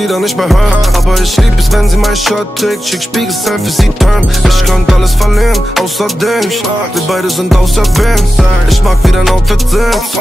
Liebeslieder nicht mehr hören. Aber ich lieb es, wenn sie mein Shirt trägt. Schick Spiegel-Selfie, sie turn Ich könnte alles verlieren, außer dich. Wir beide sind auserwählt Ich mag, wie dein Outfit sitzt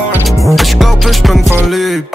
Ich glaub, ich bin verliebt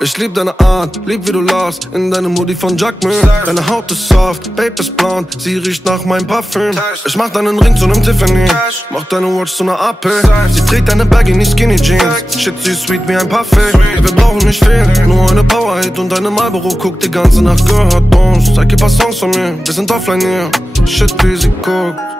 ich lieb deine Art, lieb wie du lachst In deinem Moody von Jacqueline Deine Haut ist soft, Babe ist blond Sie riecht nach meinem Parfüm. Ich mach deinen Ring zu nem Tiffany Mach deine Watch zu ner AP Sie trägt deine Baggy, nicht Skinny Jeans. Shit, sie ist sweet wie ein Parfait Wir brauchen nicht viel, nur eine Powerhit Und deine Marlboro. Guckt die ganze Nacht gehört uns. Zeig ihr paar Songs von mir, wir sind offline hier. Shit, wie sie guckt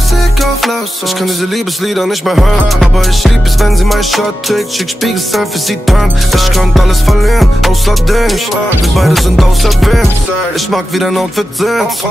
sick auf Laus Ich kann diese Liebeslieder nicht mehr hören. Aber ich lieb es, wenn sie mein Shirt trägt Schick Spiegel-Selfie, sie turn. Ich könnte alles verlieren, außer dich. Wir beide sind auserwählt Ich mag, wie dein Outfit sitzt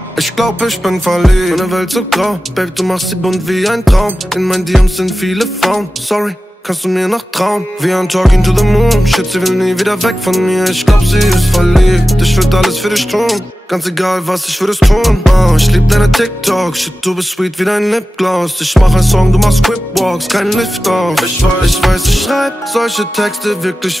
ich glaub, ich bin verliebt, meine Welt so grau. Babe, du machst sie bunt wie ein Traum. In meinen DMs sind viele Frauen, sorry Kannst du mir noch trauen? Wir are talking to the moon. Shit, sie will nie wieder weg von mir. Ich glaub, sie ist verliebt. Ich würd alles für dich tun Ganz egal was, ich würde es tun. Oh, Ich lieb deine TikTok, shit du bist sweet wie dein Lipgloss. Ich mach ein Song, du machst Squidwalks, kein Lift-Off ich weiß, ich weiß, ich schreib solche Texte wirklich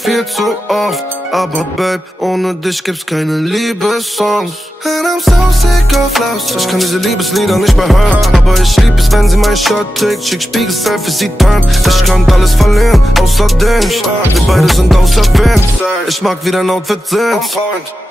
viel zu oft. Aber Babe, ohne dich gibt's keine Liebessongs. And I'm so sick of love Ich kann diese Liebeslieder nicht mehr hören. Aber ich lieb es, wenn sie mein Shirt trägt. Schick Spiegel-Selfie, sie turn Ich könnte alles verlieren, außer dich. Wir beide sind auserwählt Ich mag, wie dein Outfit sitzt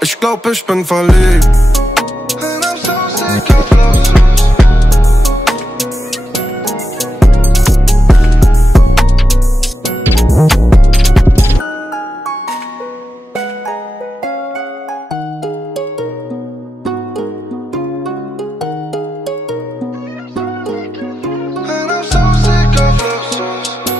ich glaub, ich bin verliebt. Ich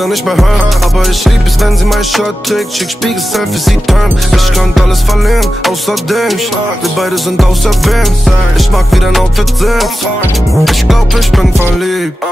Liebeslieder nicht mehr hören. Aber ich lieb es, wenn sie mein Shirt trägt. Schick Spiegel-Selfie, sie turn. Ich könnte alles verlieren, außer dich Wir beide sind auserwählt Ich mag, wie dein Outfit sitzt Ich glaub, ich bin verliebt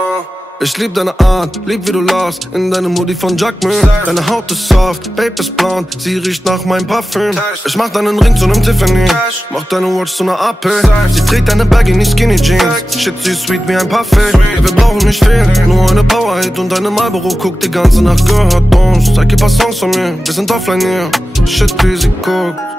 ich lieb deine Art, lieb wie du lachst In deinem Moody von Jacqueline Deine Haut ist soft, Babe ist blond Sie riecht nach meinem Parfüm. Ich mach deinen Ring zu nem Tiffany Mach deine Watch zu ner AP. Sie trägt deine Baggy, nicht Skinny Jeans. Shit, sie ist sweet wie ein Parfait Wir brauchen nicht viel, nur eine Powerhit Und deine Marlboro. Guckt die ganze Nacht gehört uns. Zeig ihr paar Songs von mir, wir sind offline hier. Shit, wie sie guckt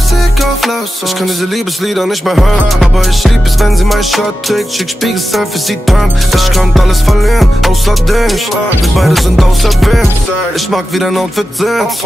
sick auf Laus Ich kann diese Liebeslieder nicht mehr hören Aber ich lieb es, wenn sie mein Shirt trägt Schick Spiegel-Selfie, sie turn Ich könnte alles verlieren, außer dich Wir beide sind auserwählt Ich mag, wie dein Outfit sitzt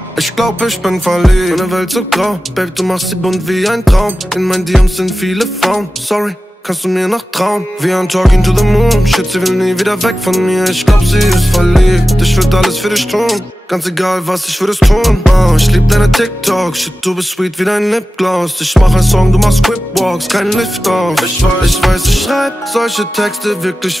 Ich glaub, ich bin verliebt. Meine Welt so grau. Babe, du machst sie bunt wie ein Traum. In meinen DMs sind viele Frauen. Sorry kannst du mir noch trauen? Wir are talking to the moon. Shit, sie will nie wieder weg von mir. Ich glaub, sie ist verliebt. Ich würd alles für dich tun Ganz egal was, ich würde es tun. Oh, Ich lieb deine TikTok, shit du bist sweet wie dein Lipgloss. Ich mach ein Song, du machst Squidwalks, kein Lift-Off. Ich weiß, ich weiß, ich schreib solche Texte wirklich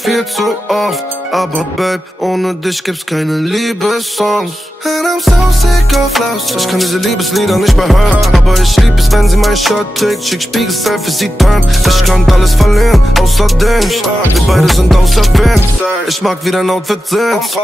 viel zu oft. Aber Babe, ohne dich gibt's keine Liebessongs. And I'm so sick of love Ich kann diese Liebeslieder nicht mehr hören. Aber ich lieb es, wenn sie mein Shirt trägt. Schick Spiegel-Selfie, sie turn Ich könnte alles verlieren, außer dich. Wir beide sind auserwählt Ich mag, wie dein Outfit sitzt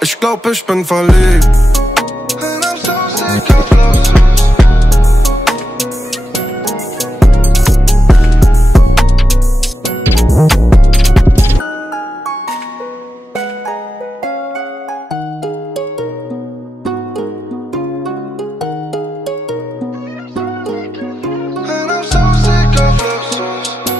ich glaub, ich bin verliebt. Ich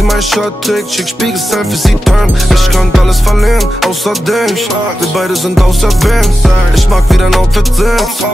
sie mein Shirt trägt Schick Spiegel-Selfie, sie turn Ich könnte alles verlieren, außer dich Wir beide sind auserwählt Ich mag, wie dein Outfit sitzt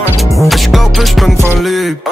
Ich glaub, ich bin verliebt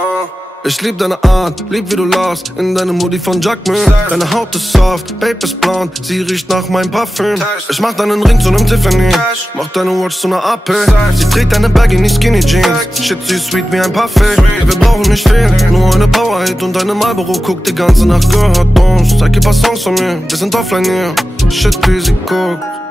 ich lieb deine Art, lieb wie du lachst In deinem Moody von Jacqueline Deine Haut ist soft, Babe ist blond Sie riecht nach meinem Parfüm. Ich mach deinen Ring zu nem Tiffany Mach deine Watch zu ner AP Sie trägt deine Baggy, nicht Skinny Jeans. Shit, sie ist sweet wie ein Parfait Wir brauchen nicht viel, nur eine Powerhit Und deine Marlboro. Guckt die ganze Nacht gehört uns Zeig ihr paar Songs von mir, wir sind offline hier. Shit, wie sie guckt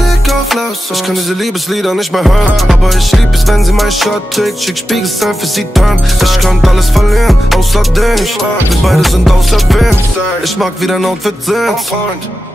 Sick auf Love Ich kann diese Liebeslieder nicht mehr hören Aber ich lieb es, wenn sie mein Shot trägt Schick Spiegelstein für sie turn Ich kann alles verlieren, außer dich. Wir beide sind auserwählt Ich mag wie dein Outfit sitzt.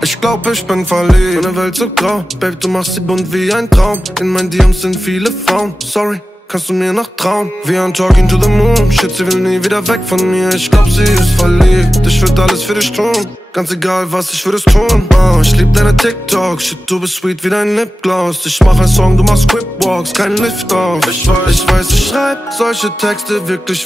Ich glaub, ich bin verliebt. Meine Welt so grau. Babe, du machst sie bunt wie ein Traum. In mein DMs sind viele Frauen. Sorry kannst du mir noch trauen? Wir are talking to the moon. Shit, sie will nie wieder weg von mir. Ich glaub, sie ist verliebt. Ich würd alles für dich tun Ganz egal was, ich würde es tun. Oh, Ich lieb deine TikTok. Shit, du bist sweet wie dein Lipgloss. Ich mach ein Song, du machst Quipwalks, kein Lift-Off ich weiß, ich weiß, ich schreib solche Texte wirklich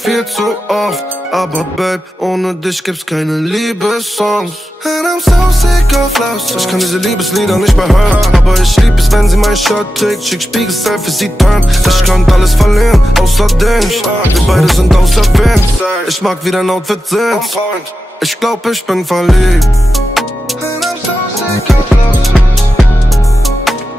viel zu oft. Aber Babe, ohne dich gibt's keine Liebessongs. And I'm so sick of love songs. Ich kann diese Liebeslieder nicht mehr hören. Aber ich lieb es, wenn sie mein Shot trägt. Schick Spiegelstyle für sie turn Ich kann alles verlieren, außer dich. Wir beide sind auserwählt Ich mag wie dein Outfit sitzt ich glaub, ich bin verliebt.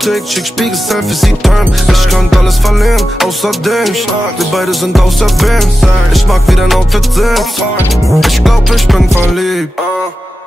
Trägt Schick Spiegelstyle für sie turn Ich könnte alles verlieren, außer dich. Wir beide sind auserwählt Ich mag wie dein Outfit sitzt Ich glaub, ich bin verliebt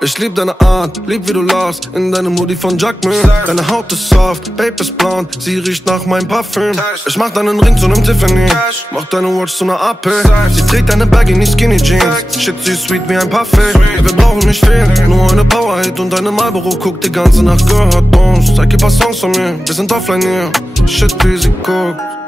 ich lieb deine Art, lieb wie du lachst In deine Moody von Jacqueline Deine Haut ist soft, Babe ist blond Sie riecht nach meinem Parfüm. Ich mach deinen Ring zu nem Tiffany Mach deine Watch zu ner AP Sie trägt deine Bag in die Skinny Jeans Shit, sie ist sweet wie ein Parfait Wir brauchen nicht viel, nur eine Powerhit Und deine Marlboro guckt die ganze Nacht gehört uns Zeig ihr paar Songs von mir, wir sind offline hier. Shit, wie sie guckt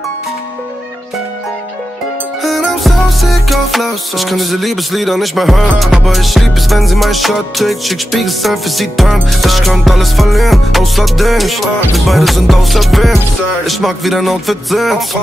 sick auf Laus Ich kann diese Liebeslieder nicht mehr hören Aber ich lieb es, wenn sie mein Shot trägt. Schick Spiegelstyle für sie turn Ich könnte alles verlieren, außer dich Wir beide sind auserwählt Ich mag wie dein Outfit sitzt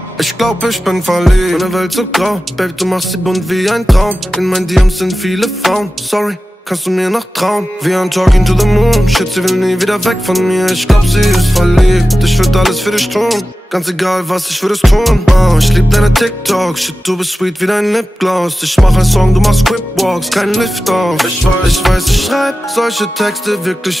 Ich glaub, ich bin verliebt. Meine Welt so grau. Babe, du machst sie bunt wie ein Traum. In meinen DMs sind viele Frauen. Sorry kannst du mir noch trauen? Wir are talking to the moon. Shit, sie will nie wieder weg von mir. Ich glaub, sie ist verliebt. Ich würd alles für dich tun Ganz egal was, ich würde es tun. Oh, Ich lieb deine TikTok. Shit, du bist sweet wie dein Lipgloss. Ich mach ein Song, du machst Quipwalks, kein Lift-Off ich weiß, ich weiß, ich schreib solche Texte wirklich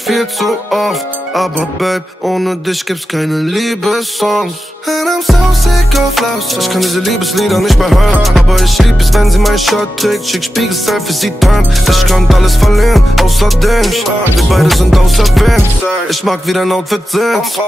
viel zu oft. Aber Babe, ohne dich gibt's keine Liebessongs. And I'm so sick of love songs. Ich kann diese Liebeslieder nicht mehr hören. Aber ich lieb es, wenn sie mein Shirt trägt. Schick Spiegelstyle für sie turn Ich könnte alles verlieren, außer dich Wir beide sind auserwählt Ich mag wie dein Outfit sitzt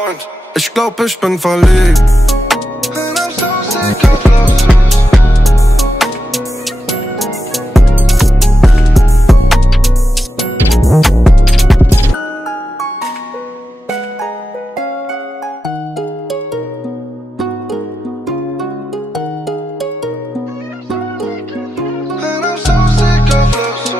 ich glaub, ich bin verliebt.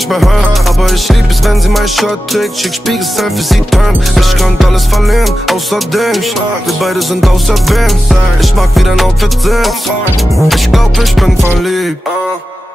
Nicht mehr hören Aber ich lieb es, wenn sie mein Shirt trägt. Schick Spiegelstyle für sie turn Ich könnte alles verlieren, außer dich Wir beide sind auserwählt Ich mag wie dein Outfit sitzt Ich glaub, ich bin verliebt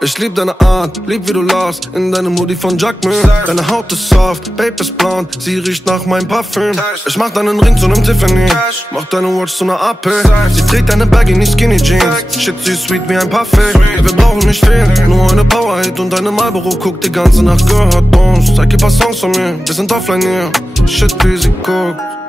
ich lieb deine Art, lieb wie du lachst In deine Moody von Jacqueline Deine Haut ist soft, Babe ist blond Sie riecht nach meinem Parfüm. Ich mach deinen Ring zu nem Tiffany Mach deine Watch zu ner AP Sie trägt deine Bag in die Skinny Jeans Shit, sie ist sweet wie ein Parfait. Wir brauchen nicht viel, nur eine Powerhit Und deine Marlboro guckt die ganze Nacht gehört uns Zeig ihr paar Songs von mir, wir sind offline hier. Shit, wie sie guckt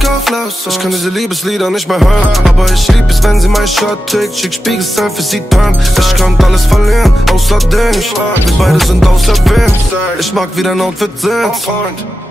sick of love. Ich kann diese Liebeslieder nicht mehr hören Aber ich lieb es, wenn sie mein Shot trägt. Schick Spiegelstyle für sie turn Ich könnte alles verlieren, außer dich. Wir beide sind auserwählt Ich mag wie dein Outfit sitzt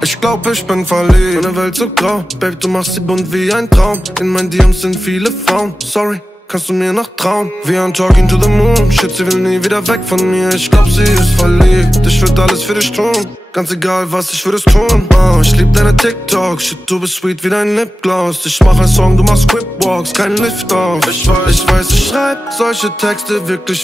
Ich glaub, ich bin verliebt. Meine Welt so grau. Babe, du machst sie bunt wie ein Traum. In meinen DMs sind viele Frauen. Sorry kannst du mir noch trauen? Wir are talking to the moon. Shit, sie will nie wieder weg von mir. Ich glaub, sie ist verliebt. Ich würd alles für dich tun Ganz egal was, ich würde es tun. Oh, Ich lieb deine TikTok, shit du bist sweet wie dein Lipgloss. Ich mach ein Song, du machst Squidwalks, kein Lift-Off ich weiß, ich weiß, ich schreib solche Texte wirklich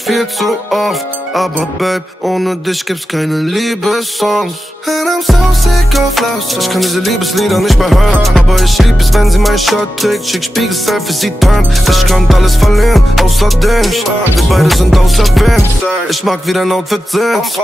viel zu oft. Aber Babe, ohne dich gibt's keine Liebessongs. And I'm so sick of love songs. Ich kann diese Liebeslieder nicht mehr hören. Aber ich lieb es, wenn sie mein Shirt trägt. Schick Spiegel-Selfies, sie turnt Ich kann alles verlieren, außer dich. Wir beide sind auserwählt Ich mag wie dein Outfit sitzt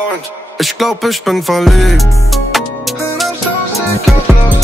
ich glaub, ich bin verliebt. And I'm so sick of Ich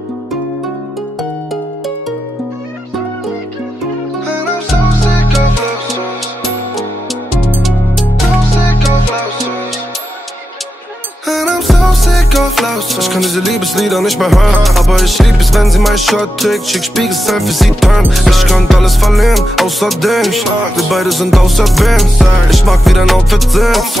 Nicht mehr hören. Aber ich lieb es, wenn sie mein Shirt trägt. Schick Spiegel-Selfie, sie turn Ich könnte alles verlieren, außer dich. Wir beide sind auserwählt Ich mag, wie dein Outfit sitzt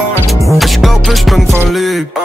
Ich glaub, ich bin verliebt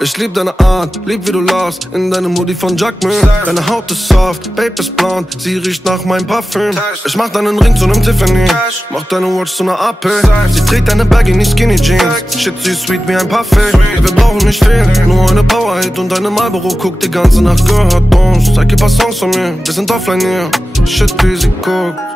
ich lieb deine Art, lieb wie du lachst In deinem Moody von Jacquemin Deine Haut ist soft, Babe ist blond Sie riecht nach meinem Parfüm. Ich mach deinen Ring zu nem Tiffany Mach deine Watch zu ner AP Sie trägt deine Baggy, nicht Skinny Jeans. Shit, sie ist sweet wie ein Parfait. Wir brauchen nicht viel, nur eine Powerhit Und deine Marlboro. Guckt die ganze Nacht gehört uns Zeig ihr paar Songs von mir, wir sind offline hier. Shit, wie sie guckt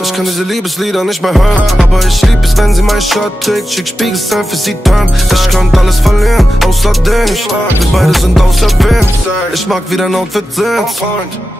Ich kann diese Liebeslieder nicht mehr hören. Aber ich lieb es, wenn sie mein Shirt trägt Schick Spiegel-Selfie, sie turn Ich könnte alles verlieren, außer dich Wir beide sind auserwählt Ich mag, wie dein Outfit sitzt.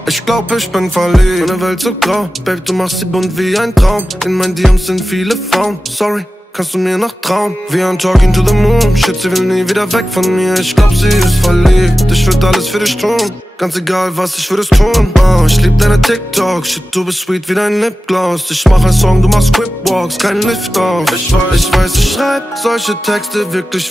Ich glaub, ich bin verliebt. Meine Welt so grau. Babe, du machst sie bunt wie ein Traum. In meinen DMs sind viele Frauen. Sorry kannst du mir noch trauen? Wir are talking to the moon. Shit, sie will nie wieder weg von mir. Ich glaub, sie ist verliebt. Ich würd alles für dich tun Ganz egal was, ich würde es tun. Oh, Ich lieb deine TikTok, shit du bist sweet wie dein Lipgloss. Ich mach ein Song, du machst Squidwalks, kein Lift-Off. Ich weiß, ich weiß, ich schreib solche Texte wirklich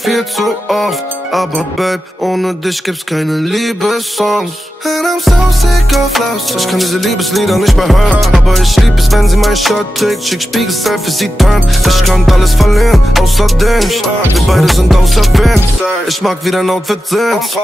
viel zu oft. Aber Babe, ohne dich gibt's keine Liebessongs. And I'm so sick of love songs Ich kann diese Liebeslieder nicht mehr hören. Aber ich lieb es, wenn sie mein Shirt trägt. Schick Spiegel-Selfies, sie turnt. Ich könnte alles verlieren, außer dich. Wir beide sind auserwählt Ich mag wie dein Outfit sitzt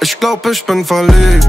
ich glaub, ich bin verliebt.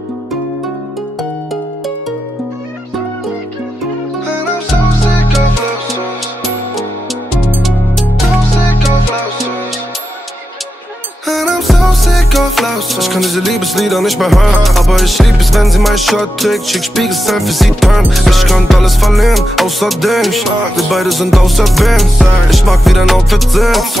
Liebeslieder nicht mehr hören. Aber ich lieb es, wenn sie mein Shirt trägt Schick Spiegel-Selfie, sie turn. Ich könnte alles verlieren, außer dich Wir beide sind auserwählt Ich mag, wie dein Outfit sitzt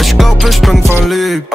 Ich glaub, ich bin verliebt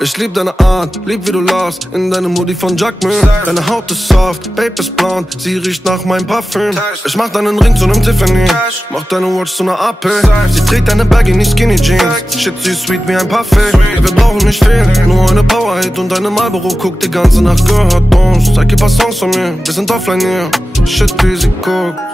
ich lieb deine Art, lieb wie du lachst In deinem Moody von Jacquemin Deine Haut ist soft, Babe ist blond Sie riecht nach meinem Parfüm. Ich mach deinen Ring zu nem Tiffany Mach deine Watch zu ner AP. Sie trägt deine Baggy, nicht Skinny Jeans. Shit, sie ist sweet wie ein Parfait Wir brauchen nicht viel, nur eine Powerhit Und deine Marlboro. Guckt die ganze Nacht gehört uns Zeig ihr paar Songs von mir, wir sind offline hier. Shit, wie sie guckt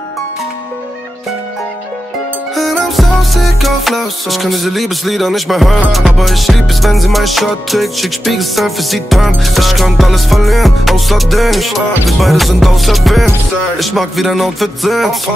Ich kann diese Liebeslieder nicht mehr hören Aber ich lieb es, wenn sie mein Shirt trägt Schick Spiegel-Selfie, sie turn Ich könnte alles verlieren, außer dich Wir beide sind auserwählt Ich mag, wie dein Outfit sitzt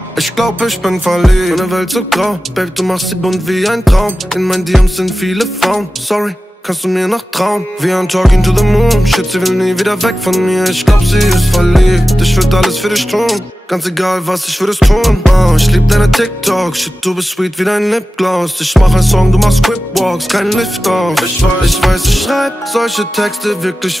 Ich glaub, ich bin verliebt. Meine Welt so grau. Babe, du machst sie bunt wie ein Traum. In meinen DMs sind viele Frauen. Sorry kannst du mir noch trauen? Wir are talking to the moon. Shit, sie will nie wieder weg von mir. Ich glaub, sie ist verliebt. Ich würd alles für dich tun Ganz egal was, ich würde es tun. Oh, Ich lieb deine TikTok, shit du bist sweet wie dein Lipgloss. Ich mach ein Song, du machst Squidwalks, kein Lift-Off. Ich weiß, ich weiß, ich schreib solche Texte wirklich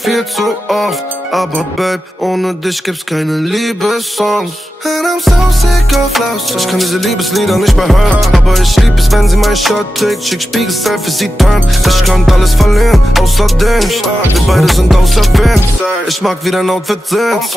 viel zu oft. Aber Babe, ohne dich gibt's keine Liebessongs. And I'm so sick of love songs Ich kann diese Liebeslieder nicht mehr hören. Aber ich lieb es, wenn sie mein Shirt trägt. Schick Spiegel-Selfies, sie turnt. Ich könnte alles verlieren, außer dich. Wir beide sind auserwählt Ich mag wie dein Outfit sitzt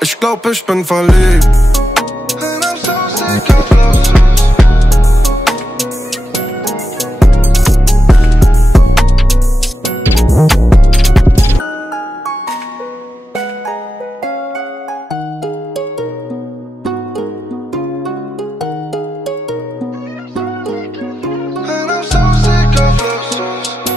ich glaub, ich bin verliebt.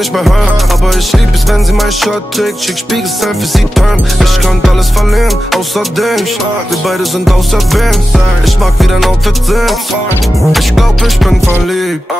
Nicht mehr hören, aber ich lieb es, wenn sie mein Shirt trägt. Schick Spiegel-Selfies, sie turn. Ich könnte alles verlieren, außerdem. Wir beide sind auserwählt. Ich mag, wie dein Outfit sitzt. Ich glaub, ich bin verliebt.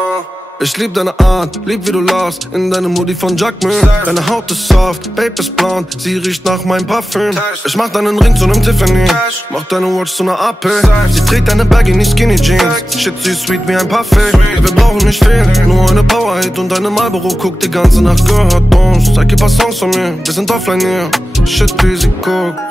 Ich lieb deine Art, lieb wie du lachst In deine Moody von Jacqueline Deine Haut ist soft, Babe ist blond Sie riecht nach meinem Parfüm. Ich mach deinen Ring zu nem Tiffany Mach deine Watch zu ner AP Sie trägt deine Baggy, nicht Skinny Jeans. Shit, sie ist sweet wie ein Parfait Wir brauchen nicht viel, nur eine Powerhit Und deine Marlboro. Guckt die ganze Nacht gehört uns. Zeig ihr paar Songs von mir, wir sind offline hier. Shit, wie sie guckt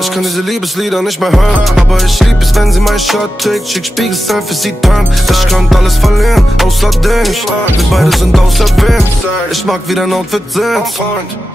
Ich kann diese Liebeslieder nicht mehr hören, aber ich lieb es, wenn sie mein Shirt trägt. Schick Spiegelselfie, sie turn. Ich könnte alles verlieren, außer dich. Wir beide sind auserwählt. Ich mag, wie dein Outfit sitzt.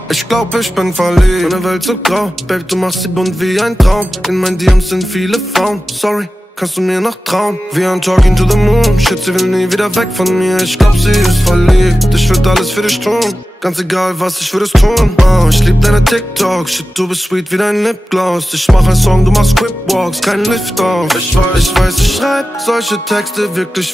Ich glaub, ich bin verliebt. Meine Welt so grau, Babe, du machst sie bunt wie ein Traum. In meinen DMs sind viele Frauen, sorry kannst du mir noch trauen? Wir are talking to the moon, shit, sie will nie wieder weg von mir Ich glaub, sie ist verliebt, ich würd alles für dich tun Ganz egal was, ich würde es tun. Oh, Ich lieb deine TikTok, shit, du bist sweet wie dein Lipgloss. Ich mach ein Song, du machst Quipwalks, kein Lift-Off ich weiß, ich weiß, ich schreib solche Texte wirklich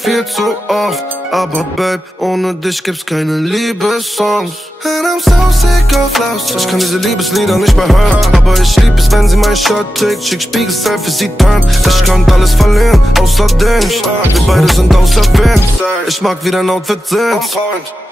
viel zu oft. Aber Babe, ohne dich gibt's keine Liebessongs. And I'm so sick of love songs. Ich kann diese Liebeslieder nicht mehr hören. Aber ich lieb es, wenn sie mein Shirt trägt. Schick Spiegel-Selfie, sie turn Ich könnte alles verlieren, außer dich. Wir beide sind auserwählt Ich mag, wie dein Outfit sitzt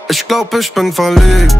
ich glaub, ich bin verliebt.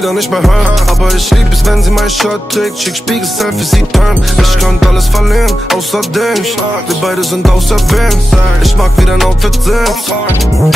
Liebeslieder nicht mehr hören. Aber ich lieb es, wenn sie mein Shirt trägt. Schick Spiegel-Selfie, sie turn. Ich könnte alles verlieren, außer dich. Wir beide sind auserwählt Ich mag, wie dein Outfit sitzt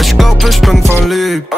Ich glaub, ich bin verliebt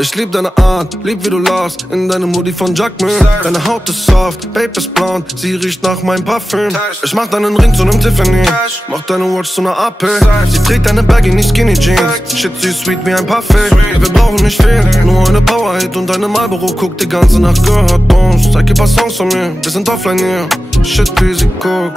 ich lieb deine Art, lieb wie du lachst In deine Moody von Jacqueline Deine Haut ist soft, Babe ist blond Sie riecht nach meinem Parfüm. Ich mach deinen Ring zu nem Tiffany. Mach deine Watch zu ner AP Sie trägt deine Baggy, nicht Skinny Jeans. Shit, sie ist sweet wie ein Parfait Wir brauchen nicht viel, nur eine Powerhit Und deine Marlboro. Guckt die ganze Nacht gehört uns. Zeig ihr paar Songs von mir, wir sind offline hier. Shit, wie sie guckt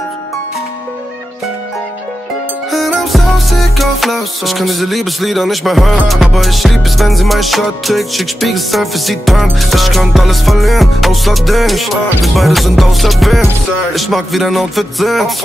auf Love Ich kann diese Liebeslieder nicht mehr hören Aber ich lieb es, wenn sie mein Shirt trägt Schick Spiegel-Selfie, sie turn Ich könnte alles verlieren, außer dich Wir beide sind auserwählt Ich mag, wie dein Outfit sitzt.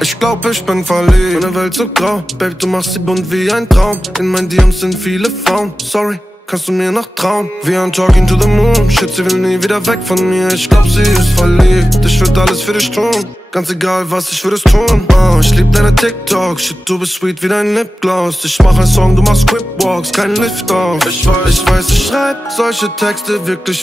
Ich glaub, ich bin verliebt. Meine Welt so grau. Babe, du machst sie bunt wie ein Traum. In meinen DMs sind viele Frauen. Sorry kannst du mir noch trauen? Wir are talking to the moon, shit, sie will nie wieder weg von mir. Ich glaub, sie ist verliebt, ich würd alles für dich tun Ganz egal was, ich würde es tun. Oh, Ich lieb deine TikTok, shit, du bist sweet wie dein Lipgloss. Ich mach ein Song, du machst Quipwalks, kein Lift-Off ich weiß, ich weiß, ich schreib solche Texte wirklich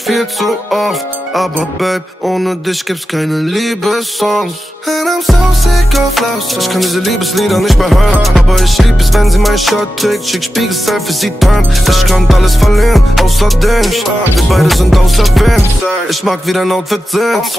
viel zu oft. Aber Babe, ohne dich gibt's keine Liebessongs. And I'm so sick of love songs. Ich kann diese Liebeslieder nicht mehr hören. Aber ich lieb es, wenn sie mein Shirt trägt. Schick Spiegel-Selfie, sie turn Ich könnte alles verlieren, außer dich. Wir beide sind auserwählt Ich mag, wie dein Outfit sitzt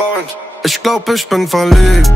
ich glaub, ich bin verliebt.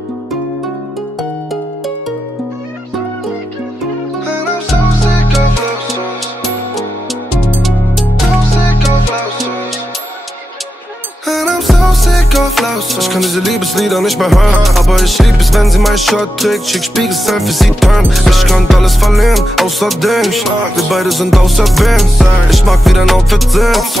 Liebeslieder nicht mehr hören. Aber ich lieb es, wenn sie mein Shirt trägt. Schick Spiegel-Selfie, sie turn. Ich könnte alles verlieren, außer dich. Wir beide sind auserwählt Ich mag, wie dein Outfit sitzt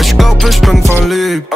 Ich glaub, ich bin verliebt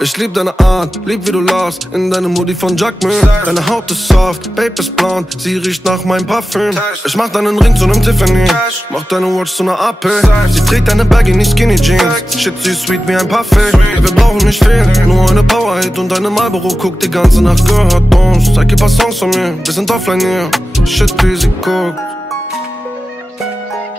ich lieb deine Art, lieb wie du lachst In deine Moody von Jacqueline Deine Haut ist soft, Babe ist blond Sie riecht nach meinem Parfüm. Ich mach deinen Ring zu nem Tiffany Mach deine Watch zu ner AP Sie trägt deine Baggy, nicht Skinny Jeans. Shit, sie ist sweet wie ein Parfait. Wir brauchen nicht viel, nur eine Powerhit Und deine Marlboro. Guckt die ganze Nacht gehört uns Zeig ihr paar Songs von mir, wir sind offline hier. Shit, wie sie guckt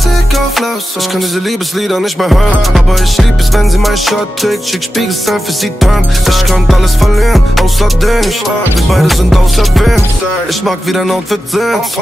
Sick auf Ich kann diese Liebeslieder nicht mehr hören Aber ich lieb es, wenn sie mein Shot trägt Schick Spiegelstein für sie turn Ich könnte alles verlieren, außer dich. Wir beide sind auserwählt Ich mag wie dein Outfit sitzt.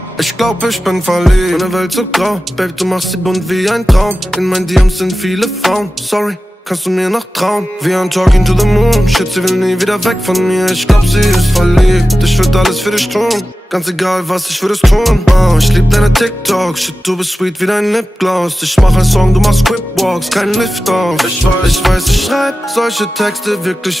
Ich glaub, ich bin verliebt. Meine Welt so grau. Babe, du machst sie bunt wie ein Traum. In meinen DMs sind viele Frauen. Sorry kannst du mir noch trauen? Wir an Talking to the Moon, shit, sie will nie wieder weg von mir. Ich glaub, sie ist verliebt, ich würd alles für dich tun Ganz egal was, ich würde es tun. Oh, Ich lieb deine TikTok, shit, du bist sweet wie dein Lipgloss. Ich mach ein Song, du machst Squidwalks, kein Lift-Off ich weiß, ich weiß, ich schreib solche Texte wirklich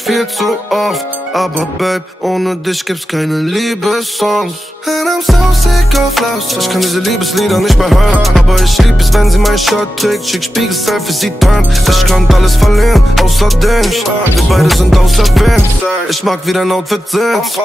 viel zu oft. Aber Babe, ohne dich gibt's keine Liebessongs. And I'm so sick of love songs Ich kann diese Liebeslieder nicht mehr hören. Aber ich lieb es, wenn sie mein Shirt trägt. Schick Spiegelstyle für sie turn Ich kann alles verlieren, außer dich. Wir beide sind auserwählt Ich mag wie dein Outfit sitzt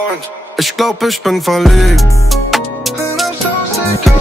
ich glaub, ich bin verliebt. Ich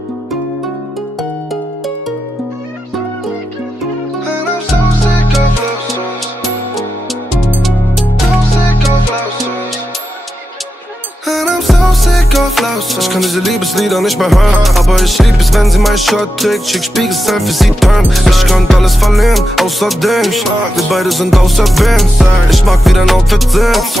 Liebeslieder nicht mehr hören. Aber ich lieb es, wenn sie mein Shirt trägt. Schick Spiegelstyle für sie turn Ich könnte alles verlieren, außer dich. Wir beide sind auserwählt Ich mag wie dein Outfit sitzt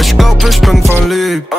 Ich glaub, ich bin verliebt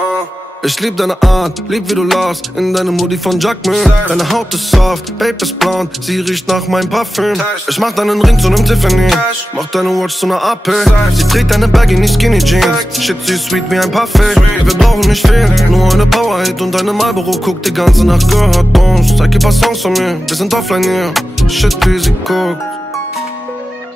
ich lieb deine Art, lieb wie du lachst In deinem Moody von Jacquemin Deine Haut ist soft, Babe ist blond Sie riecht nach meinem Parfüm. Ich mach deinen Ring zu nem Tiffany Mach deine Watch zu ner AP. Sie trägt deine Baggy, nicht Skinny Jeans. Shit, sie ist sweet wie ein Parfait Wir brauchen nicht viel, nur eine Powerhit Und deine Marlboro. Guckt die ganze Nacht Gehört uns, zeig ihr paar Songs von mir Wir sind offline hier, shit wie sie guckt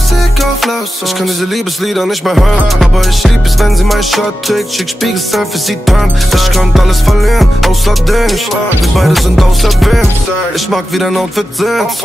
sick auf Love Ich kann diese Liebeslieder nicht mehr hören Aber ich lieb es, wenn sie mein Shot trägt Schick Spiegelstein für sie turn Ich könnte alles verlieren, außer dich Wir beide sind auserwählt Ich mag wie dein Outfit sitzt.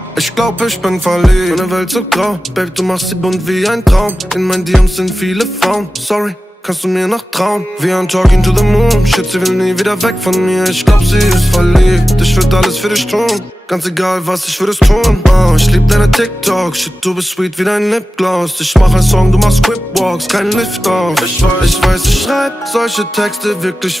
Ich glaub, ich bin verliebt. Meine Welt so grau. Babe, du machst sie bunt wie ein Traum. In meinen DMs sind viele Frauen. Sorry kannst du mir noch trauen? Wir an Talking to the Moon, shit, sie will nie wieder weg von mir. Ich glaub, sie ist verliebt, ich würd alles für dich tun Ganz egal was, ich würde es tun. Oh, Ich lieb deine TikTok, shit, du bist sweet wie dein Lipgloss. Ich mach ein Song, du machst Squidwalks, kein Lift-Off ich weiß, ich weiß, ich schreib solche Texte wirklich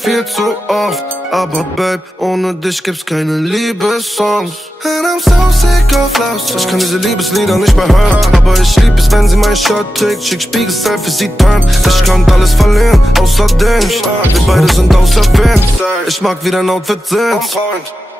viel zu oft. Aber Babe, ohne dich gibt's keine Liebessongs. And I'm so sick of love songs Ich kann diese Liebeslieder nicht mehr hören. Aber ich lieb es, wenn sie mein Shirt trägt. Schick Spiegelstyle für sie turn Ich könnte alles verlieren, außer dich. Wir beide sind auserwählt Ich mag wie dein Outfit sitzt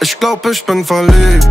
ich glaub, ich bin verliebt.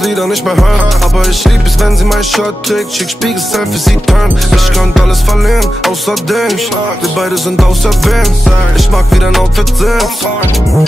Liebeslieder nicht mehr hören. Aber ich lieb es, wenn sie mein Shirt trägt. Schick Spiegelstyle für sie turn Ich könnte alles verlieren, außer dich Wir beide sind auserwählt Ich mag wie dein Outfit sitzt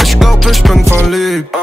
Ich glaub, ich bin verliebt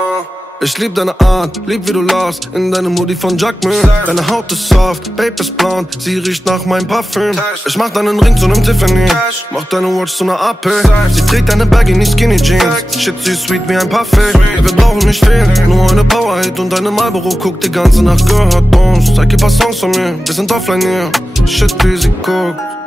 ich lieb deine Art, lieb wie du lachst In deinem Moody von Jacquemin Deine Haut ist soft, Babe ist blond Sie riecht nach meinem Parfüm. Ich mach deinen Ring zu nem Tiffany Mach deine Watch zu ner AP. Sie trägt deine Baggy, nicht Skinny Jeans. Shit, sie ist sweet wie ein Parfait Wir brauchen nicht viel, nur eine Powerhit Und deine Marlboro. Guckt die ganze Nacht Gehört uns, zeig ihr paar Songs von mir Wir sind offline hier, shit wie sie guckt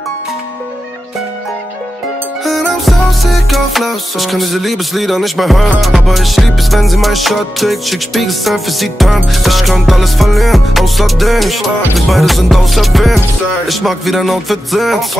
songs Ich kann diese Liebeslieder nicht mehr hören Aber ich lieb es, wenn sie mein Shirt trägt Schick Spiegelstein für sie turn Ich könnte alles verlieren, außer dich Wir beide sind auserwählt Ich mag wie dein Outfit sitzt.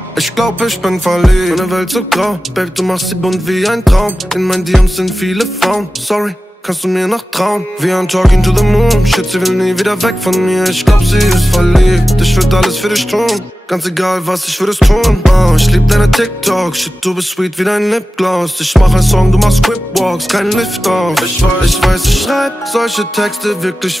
Ich glaub, ich bin verliebt. Meine Welt so grau. Babe, du machst sie bunt wie ein Traum. In meinen DMs sind viele Frauen. Sorry kannst du mir noch trauen? Wir an Talking to the Moon, shit, sie will nie wieder weg von mir. Ich glaub, sie ist verliebt, ich würd alles für dich tun Ganz egal was, ich würde es tun. Oh, ich lieb deine TikTok, shit, du bist sweet wie dein Lipgloss. Ich mach einen Song, du machst Scriptwalks, kein Lift-Off. Ich weiß, ich weiß, ich schreib solche Texte wirklich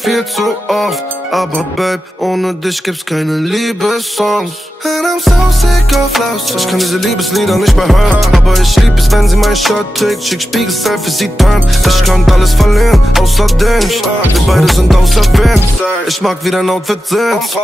viel zu oft. Aber Babe, ohne dich gibt's keine Liebessongs. And I'm so sick of love songs. Ich kann diese Liebeslieder nicht mehr hören. Aber ich lieb es, wenn sie mein Shirt trägt. Schick Spiegelselfie, sie turnt. Ich könnte alles verlieren, außer dich. Wir beide sind auserwählt. Ich mag, wie dein Outfit sitzt.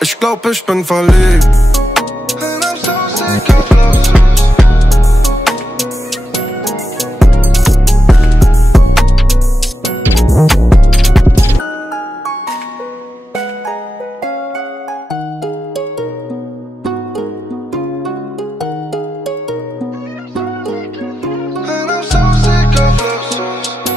Ich glaub, ich bin verliebt.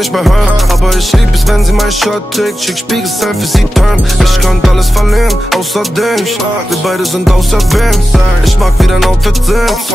Nicht mehr hören. Aber ich lieb es, wenn sie mein Shirt trägt. Schick Spiegelselfie, sie turnt. Ich könnte alles verlieren, außer dich. Wir beide sind auserwählt. Ich mag, wie dein Outfit sitzt.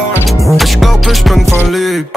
Ich glaub, ich bin verliebt.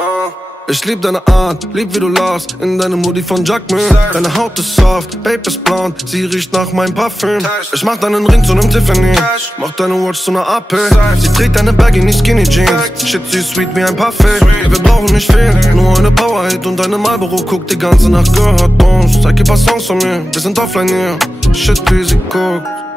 Ich lieb deine Art, lieb wie du lachst In deinem Hoodie von Jacqueline Deine Haut ist soft, Babe ist blond Sie riecht nach meinem Parfüm. Ich mach deinen Ring zu nem Tiffany Mach deine Watch zu ner AP Sie trägt deine Baggy, nicht Skinny Jeans. Shit, sie ist sweet wie ein Parfait Wir brauchen nicht viel, nur eine Powerhit Und deine Marlboro. Guckt die ganze Nacht gehört uns. Zeig ihr paar Songs von mir, wir sind offline hier. Shit, wie sie guckt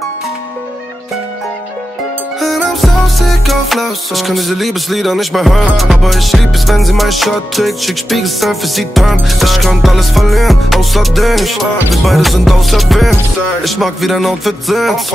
songs. Ich kann diese Liebeslieder nicht mehr hören. Aber ich lieb es, wenn sie mein Shirt trägt. Schick Spiegelselfie, sie turnt. Ich könnte alles verlieren, außer dich. Wir beide sind auserwählt. Ich mag, wie dein Outfit sitzt.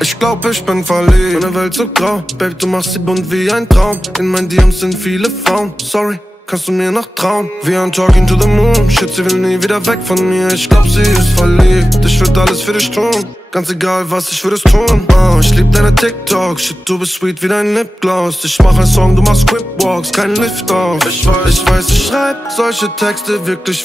Ich glaub, ich bin verliebt. Meine Welt so grau. Babe, du machst sie bunt wie ein Traum. In meinen DMs sind viele Frauen. Sorry. Kannst du mir noch trauen? Wir are talking to the moon Shit, sie will nie wieder weg von mir Ich glaub, sie ist verliebt Ich würd alles für dich tun Ganz egal was, ich würde es tun. Oh, Ich lieb deine TikTok. Shit, du bist sweet wie dein Lipgloss. Ich mach einen Song, du machst Scriptwalks Kein Lift-Off ich weiß, ich weiß, ich schreib solche Texte wirklich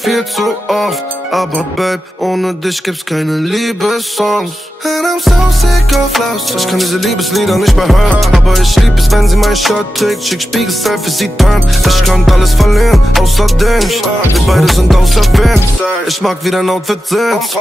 viel zu oft. Aber Babe, ohne dich gibt's keine Liebessongs. And I'm so sick of love songs. Ich kann diese Liebeslieder nicht mehr hören. Aber ich lieb es, wenn sie mein Shirt trägt. Schick Spiegelselfie, sie turnt Ich könnte alles verlieren, außer dich. Wir beide sind auserwählt Ich mag, wie dein Outfit sitzt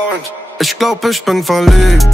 Ich glaub, ich bin verliebt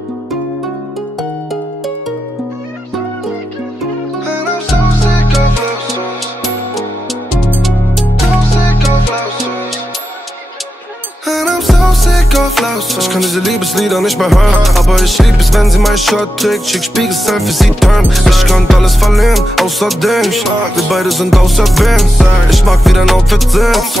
nicht mehr hören. Aber ich lieb es, wenn sie mein Shirt trägt. Schick Spiegelselfie, sie turnt. Ich könnte alles verlieren, außer dich. Wir beide sind auserwählt. Ich mag, wie dein Outfit sitzt.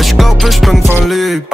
Ich glaub, ich bin verliebt.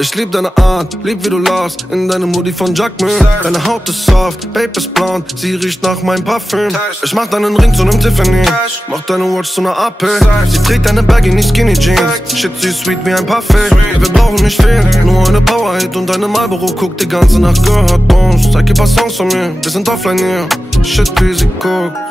Ich lieb deine Art, lieb wie du lachst In deinem Hoodie von Jacqueline Deine Haut ist soft, Babe ist blond Sie riecht nach meinem Parfüm. Ich mach deinen Ring zu nem Tiffany Mach deine Watch zu ner AP Sie trägt deine Baggy, nicht Skinny Jeans Shit, sie ist sweet wie ein Parfait Wir brauchen nicht viel, nur eine Powerhit Und deine Marlboro. Guckt die ganze Nacht gehört uns Zeig ihr paar Songs von mir, wir sind offline hier. Shit, wie sie guckt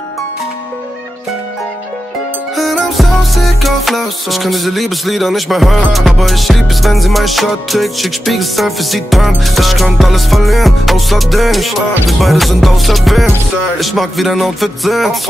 songs. Ich kann diese Liebeslieder nicht mehr hören Aber ich lieb es, wenn sie mein Shirt trägt Schick Spiegelselfie, sie turnt Ich könnte alles verlieren, außer dich Wir beide sind auserwählt Ich mag, wie dein Outfit sitzt.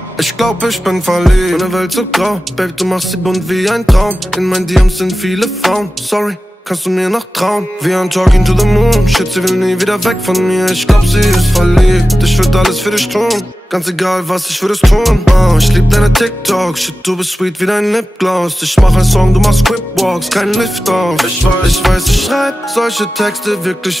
Ich glaub, ich bin verliebt. Meine Welt so grau. Babe, du machst sie bunt wie ein Traum. In meinen DMs sind viele Frauen. Sorry Kannst du mir noch trauen? Wir are talking to the moon. Shit, sie will nie wieder weg von mir. Ich glaub, sie ist verliebt. Ich würd alles für dich tun Ganz egal was, ich würde es tun. Oh, Ich lieb deine TikTok. Shit, du bist sweet wie dein Lipgloss. Ich mach einen Song, du machst Scriptwalks Kein Lift-Off ich weiß, ich weiß, ich schreib solche Texte wirklich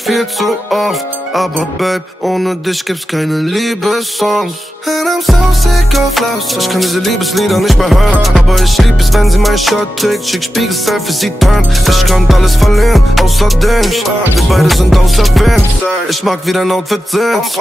viel zu oft. Aber Babe, ohne dich gibt's keine Liebessongs. And I'm so sick of love songs. Ich kann diese Liebeslieder nicht mehr hören. Aber ich lieb es, wenn sie mein Shirt trägt. Schick Spiegelselfie, sie turnt Ich könnte alles verlieren, außer dich. Wir beide sind auserwählt Ich mag, wie dein Outfit sitzt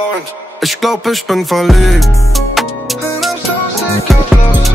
Ich glaub, ich bin verliebt. And I'm so sick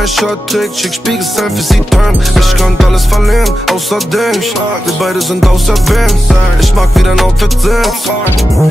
mein trägt. Schick Spiegelselfie, sie turn. Ich könnte alles verlieren, außer dich. Wir beide sind auserwählt. Ich mag, wie dein Outfit sitzt.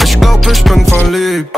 Ich glaub, ich bin verliebt.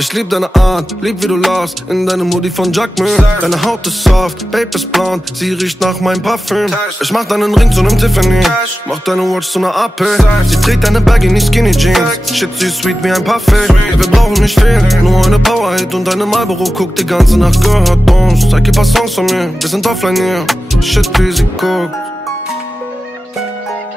Ich lieb deine Art, lieb wie du lachst In deine Moody von Jacqueline Deine Haut ist soft, Babe ist blond Sie riecht nach meinem Parfüm. Ich mach deinen Ring zu nem Tiffany Mach deine Watch zu ner AP Sie trägt deine Baggy, nicht Skinny Jeans Shit, sie ist sweet wie ein Parfait. Wir brauchen nicht viel, nur eine Powerhit Und deine Marlboro. Guckt die ganze Nacht Girl, Bones Zeig ihr paar Songs von mir, wir sind offline hier Shit, wie sie guckt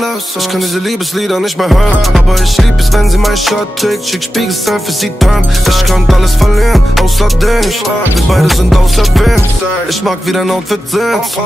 Love Ich kann diese Liebeslieder nicht mehr hören Aber ich lieb es, wenn sie mein Shirt trägt Schick Spiegelselfie, sie turn Ich könnte alles verlieren, außer dich. Wir beide sind auserwählt Ich mag, wie dein Outfit sitzt.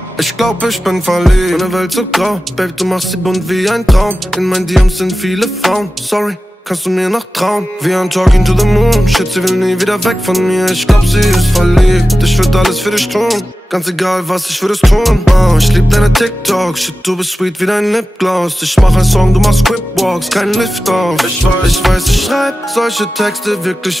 Ich glaub, ich bin verliebt. Meine Welt so grau. Babe, du machst sie bunt wie ein Traum. In meinen DMs sind viele Frauen. Sorry kannst du mir noch trauen? Wir an Talking to the Moon. Shit, sie will nie wieder weg von mir. Ich glaub, sie ist verliebt. Ich würd alles für dich tun Ganz egal was, ich würde es tun. Oh, Ich lieb deine TikTok, shit, du bist sweet wie dein Lipgloss. Ich mach ein Song, du machst Squipwalks, kein Lift-Off ich weiß, ich weiß, ich schreib solche Texte wirklich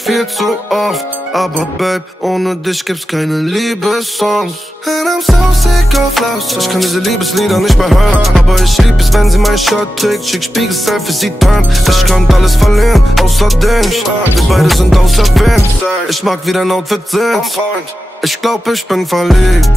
viel zu oft. Aber Babe, ohne dich gibt's keine Liebessongs. And I'm so sick of love songs Ich kann diese Liebeslieder nicht mehr hören. Aber ich lieb es, wenn sie mein Shirt trägt. Schick Spiegel-Selfie, sie turn Ich könnte alles verlieren, außer dich. Wir beide sind auserwählt Ich mag, wie dein Outfit sitzt ich glaub, ich bin verliebt.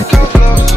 Ich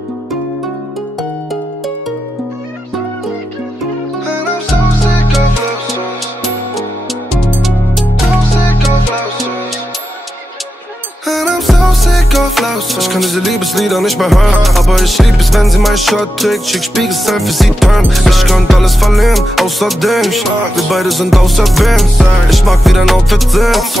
Liebeslieder nicht mehr hören. Aber ich lieb es, wenn sie mein Shirt trägt. Schick Spiegel-Selfie, sie turn Ich könnte alles verlieren, außer dich. Wir beide sind auserwählt Ich mag, wie dein Outfit sitzt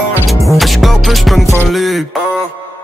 Ich glaub, ich bin verliebt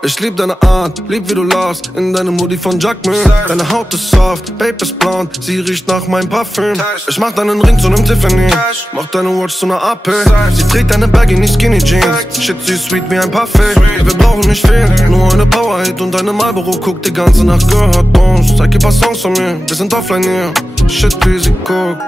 ich lieb deine Art, lieb wie du lachst In deine Moody von Jacqueline Deine Haut ist soft, Babe ist blond Sie riecht nach meinem Parfüm. Ich mach deinen Ring zu nem Tiffany Mach deine Watch zu ner AP. Sie trägt deine Baggy, nicht Skinny Jeans. Shit, sie ist sweet wie ein Parfait Wir brauchen nicht viel, nur eine Powerhit Und deine Marlboro. Guckt die ganze Nacht Girl, hört Bones. Zeig ihr paar Songs von mir, wir sind offline hier. Shit, wie sie guckt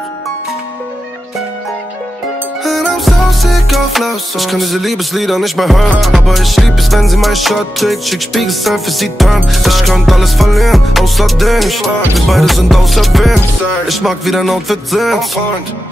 Ich kann diese Liebeslieder nicht mehr hören Aber ich lieb es, wenn sie mein Shirt trägt Schick Spiegel-Selfie, sie turn Ich könnte alles verlieren, außer dich. Wir beide sind auserwählt Ich mag, wie dein Outfit sitzt.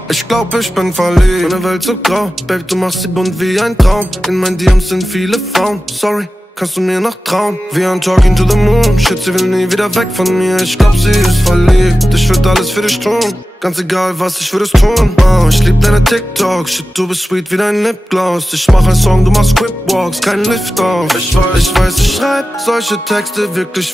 Ich glaub, ich bin verliebt. Meine Welt so grau. Babe, du machst sie bunt wie ein Traum. In meinen DMs sind viele Frauen. Sorry kannst du mir noch trauen? Wir an Talking to the Moon. Shit, sie will nie wieder weg von mir. Ich glaub, sie ist verliebt. Ich würd alles für dich tun Ganz egal was, ich würde es tun. Oh, Ich lieb deine TikTok, shit, du bist sweet wie dein Lipgloss. Ich mach ein Song, du machst Squipwalks, kein Lift-Off ich weiß, ich weiß, ich schreib solche Texte wirklich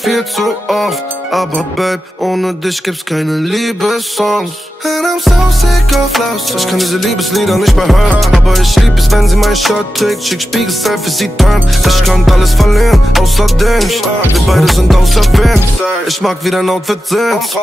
viel zu oft. Aber Babe, ohne dich gibt's keine Liebessongs. And I'm so sick of love songs. Ich kann diese Liebeslieder nicht mehr hören. Aber ich lieb es, wenn sie mein Shirt trägt. Schick Spiegel-Selfie, sie turn Ich könnte alles verlieren, außer dich. Wir beide sind auserwählt Ich mag, wie dein Outfit sitzt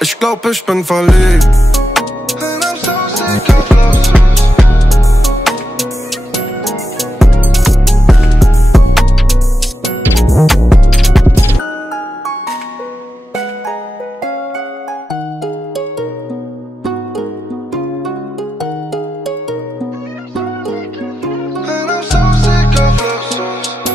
ich glaub, ich bin verliebt.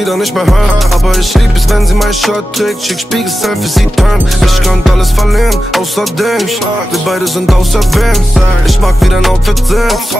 Liebeslieder nicht mehr hören. Aber ich lieb es, wenn sie mein Shirt trägt. Schick Spiegel-Selfie, sie turn. Ich könnte alles verlieren, außer dich Wir beide sind auserwählt Ich mag, wie dein Outfit sitzt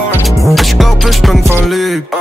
Ich glaub, ich bin verliebt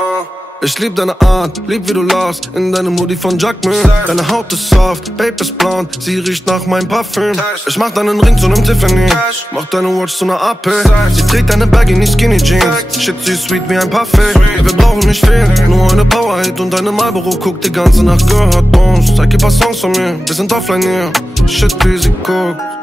ich lieb deine Art, lieb wie du lachst In deine Moody von Jacqueline Deine Haut ist soft, Babe ist blond Sie riecht nach meinem Parfüm. Ich mach deinen Ring zu nem Tiffany Mach deine Watch zu ner AP Sie trägt deine Baggy, nicht Skinny Jeans. Shit, sie ist sweet wie ein Parfait Wir brauchen nicht viel, nur eine Powerhit Und deine Marlboro. Guckt die ganze Nacht Girl, hört Bones Zeig ihr paar Songs von mir, wir sind offline hier. Shit, wie sie guckt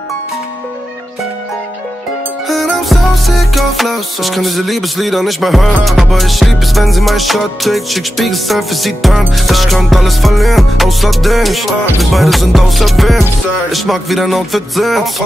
Ich kann diese Liebeslieder nicht mehr hören Aber ich lieb es, wenn sie mein Shirt trägt Schick Spiegel-Selfie, sie turn Ich könnte alles verlieren, außer dich Wir beide sind auserwählt Ich mag wie dein Outfit sitzt.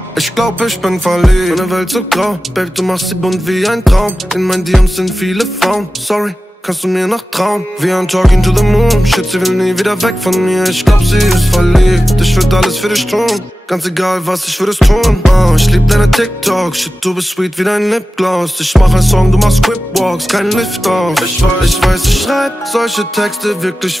Ich glaub, ich bin verliebt. Meine Welt so grau. Babe, du machst sie bunt wie ein Traum. In meinen DMs sind viele Frauen. Sorry kannst du mir noch trauen? Wir are talking to the moon, shit, sie will nie wieder weg von mir Ich glaub, sie ist verliebt, ich würd alles für dich tun Ganz egal, was ich würde es tun. Oh, Ich lieb deine TikTok, shit, du bist sweet wie dein Lipgloss. Ich mach ein Song, du machst Squipwalks, kein Lift-Off ich weiß, ich weiß, ich schreib solche Texte wirklich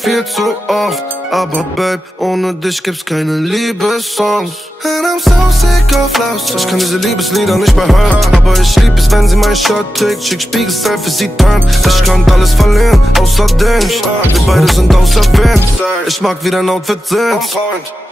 viel zu oft. Aber Babe, ohne dich gibt's keine Liebessongs. And I'm so sick of love songs Ich kann diese Liebeslieder nicht mehr hören. Aber ich lieb es, wenn sie mein Shirt trägt. Schick Spiegelselfie, sie turn Ich kann alles verlieren, außer dich. Wir beide sind auserwählt Ich mag wie dein Outfit sitzt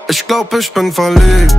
Ich glaub, ich bin verliebt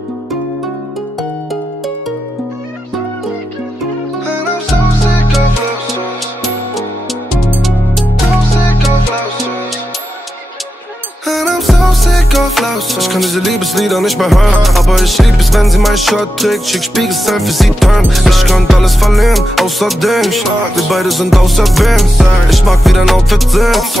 Mehr hören Aber ich lieb es, wenn sie mein Shirt trägt. Schick Spiegel-Selfie, sie turn Ich könnte alles verlieren, außer dich Wir beide sind auserwählt Ich mag, wie dein Outfit sitzt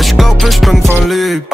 Ich glaub, ich bin verliebt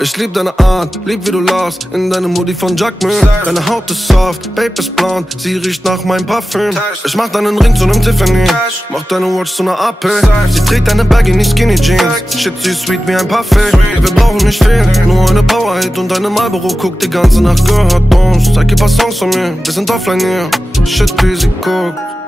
ich lieb deine Art, lieb wie du lachst In deine Moody von Jacqueline Deine Haut ist soft, Babe ist blond Sie riecht nach meinem Parfüm. Ich mach deinen Ring zu nem Tiffany Mach deine Watch zu ner AP Sie trägt deine Baggy, nicht Skinny Jeans. Shit, sie ist sweet wie ein Parfait Wir brauchen nicht viel, nur eine Powerhit Und deine Marlboro. Guckt die ganze Nacht gehört uns. Zeig ihr paar Songs von mir, wir sind offline hier. Shit, wie sie guckt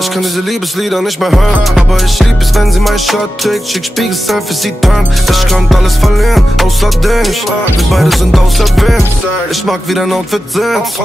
Ich kann diese Liebeslieder nicht mehr hören Aber ich lieb es, wenn sie mein Shirt trägt. Schick Spiegelselfie, sie turn Ich könnte alles verlieren, außer dich. Wir beide sind auserwählt Ich mag, wie dein Outfit sitzt.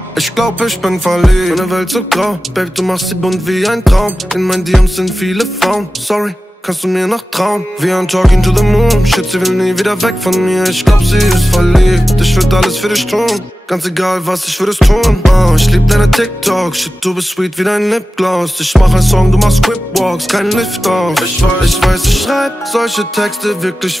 Ich glaub, ich bin verliebt. Meine Welt so grau. Babe, du machst sie bunt wie ein Traum. In meinen DMs sind viele Frauen. Sorry kannst du mir noch trauen? Wir are talking to the moon, shit, sie will nie wieder weg von mir. Ich glaub, sie ist verliebt, ich würd alles für dich tun Ganz egal was, ich würde es tun. Oh, Ich lieb deine TikTok, shit, du bist sweet wie dein Lipgloss. Ich mach ein Song, du machst Squipwalks, kein Lift-Off ich weiß, ich weiß, ich schreib solche Texte wirklich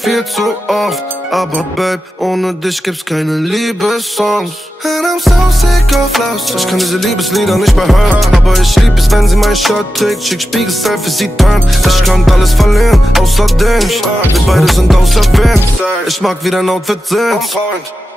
viel zu oft. Aber Babe, ohne dich gibt's keine Liebessongs. And I'm so sick of love songs. Ich kann diese Liebeslieder nicht mehr hören. Aber ich lieb es, wenn sie mein Shirt trägt. Schick Spiegel-Selfie, sie turn Ich könnte alles verlieren, außer dich. Wir beide sind auserwählt Ich mag, wie dein Outfit sitzt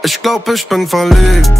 ich glaub, ich bin verliebt.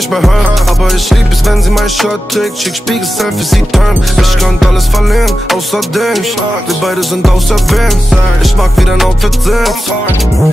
Nicht mehr hören Aber ich lieb es, wenn sie mein Shirt trägt. Schick Spiegel-Selfie, sie turn Ich könnte alles verlieren, außer dich. Wir beide sind auserwählt Ich mag, wie dein Outfit sitzt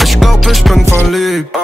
Ich glaub, ich bin verliebt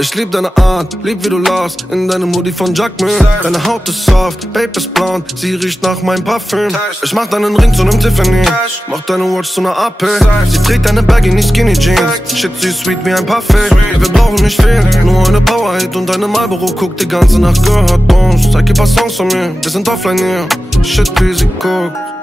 ich lieb deine Art, lieb wie du lachst In deine Moody von Jacqueline Deine Haut ist soft, Babe ist blond Sie riecht nach meinem Parfüm. Ich mach deinen Ring zu nem Tiffany Mach deine Watch zu ner AP Sie trägt deine Baggy, nicht Skinny Jeans Shit, sie ist sweet wie ein Parfait Wir brauchen nicht viel, nur eine Powerhit Und deine Marlboro. Guckt die ganze Nacht gehört uns Zeig ihr paar Songs von mir, wir sind offline hier. Shit, wie sie guckt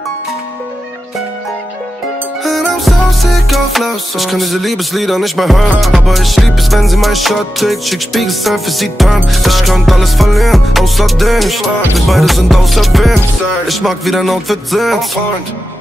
Ich kann diese Liebeslieder nicht mehr hören Aber ich lieb es, wenn sie mein Shirt trägt Schick Spiegel-Selfie, sie turn Ich könnte alles verlieren, außer dich Wir beide sind auserwählt Ich mag, wie dein Outfit sitzt.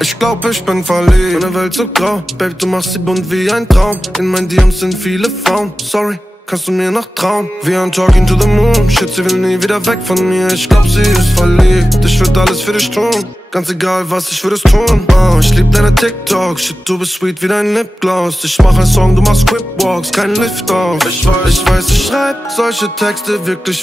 Ich glaub, ich bin verliebt. Meine Welt so grau. Babe, du machst sie bunt wie ein Traum. In meinen DMs sind viele Frauen. Sorry kannst du mir noch trauen? Wir are talking to the moon, shit, sie will nie wieder weg von mir. Ich glaub, sie ist verliebt, ich würd alles für dich tun Ganz egal was, ich würde es tun. Oh, Ich lieb deine TikTok, shit, du bist sweet wie dein Lipgloss Ich mach ein Song, du machst Squipwalks, kein Lift-Off ich weiß, ich weiß, ich schreib solche Texte wirklich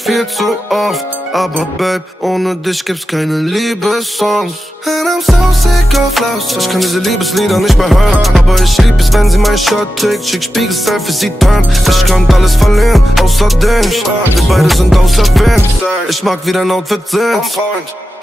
viel zu oft. Aber Babe, ohne dich gibt's keine Liebessongs. And I'm so sick of love songs Ich kann diese Liebeslieder nicht mehr hören. Aber ich lieb es, wenn sie mein Shirt trägt. Schick Spiegel-Selfie, sie turn Ich könnte alles verlieren, außer dich. Wir beide sind auserwählt Ich mag, wie dein Outfit sitzt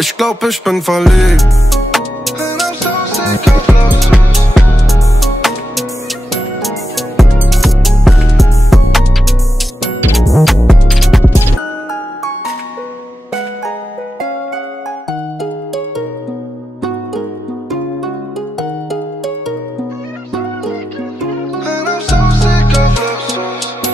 ich glaub, ich bin verliebt.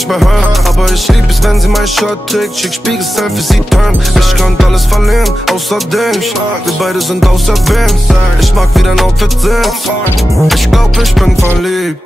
Nicht mehr hören. Aber ich lieb es, wenn sie mein Shirt trägt Schick Spiegel-Selfie, sie turn Ich könnte alles verlieren, außer dich Wir beide sind auserwählt Ich mag, wie dein Outfit sitzt Ich glaub, ich bin verliebt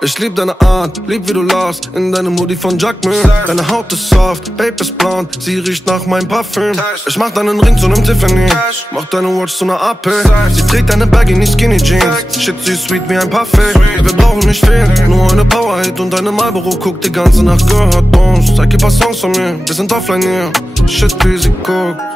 ich lieb deine Art, lieb wie du lachst In deine Moody von Jacqueline Deine Haut ist soft, Babe ist blond Sie riecht nach meinem Parfüm. Ich mach deinen Ring zu nem Tiffany. Mach deine Watch zu ner AP Sie trägt deine Baggy, nicht Skinny Jeans. Shit, sie ist sweet wie ein Parfait Wir brauchen nicht viel, nur eine Powerhit Und deine Marlboro. Guckt die ganze Nacht Girl, hört uns Zeig ihr paar Songs von mir, wir sind offline hier. Shit, wie sie guckt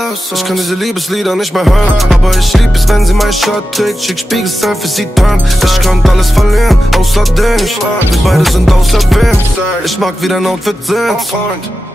auf Ich kann diese Liebeslieder nicht mehr hören Aber ich lieb es, wenn sie mein Shirt trägt. Schick Spiegel-Selfie, sie turn Ich könnte alles verlieren, außer dich. Wir beide sind auserwählt Ich mag, wie dein Outfit sitzt.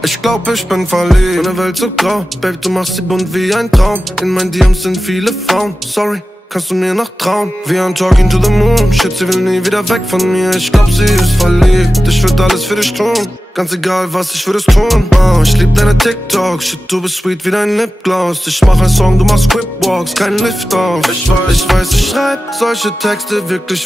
Ich glaub, ich bin verliebt. Meine Welt so grau. Babe, du machst sie bunt wie ein Traum. In meinen DMs sind viele Frauen. Sorry kannst du mir noch trauen? Wir haben Talking to the Moon. Shit, sie will nie wieder weg von mir. Ich glaub, sie ist verliebt. Ich würd alles für dich tun Ganz egal was, ich würde es tun. Oh, Ich lieb deine TikTok, shit, du bist sweet wie dein Lipgloss. Ich mach ein Song, du machst Squipwalks, kein Lift-Off ich weiß, ich weiß, ich schreib solche Texte wirklich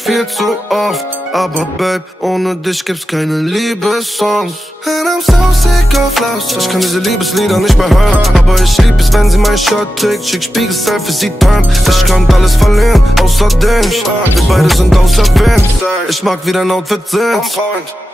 viel zu oft. Aber Babe, ohne dich gibt's keine Liebessongs. And I'm so sick of love songs. Ich kann diese Liebeslieder nicht mehr hören. Aber ich lieb es, wenn sie mein Shirt trägt. Schick Spiegel-Selfie, sie turn Ich könnte alles verlieren, außer dich. Wir beide sind auserwählt Ich mag, wie dein Outfit sitzt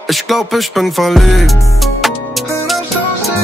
ich glaub, ich bin verliebt.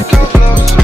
Ich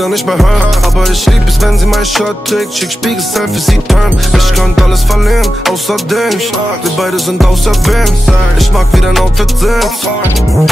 Liebeslieder nicht mehr hören. Aber ich lieb es, wenn sie mein Shirt trägt. Schick Spiegel-Selfie, sie turn Ich könnte alles verlieren, außer dich. Wir beide sind auserwählt Ich mag, wie dein Outfit sitzt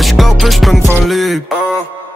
Ich glaub, ich bin verliebt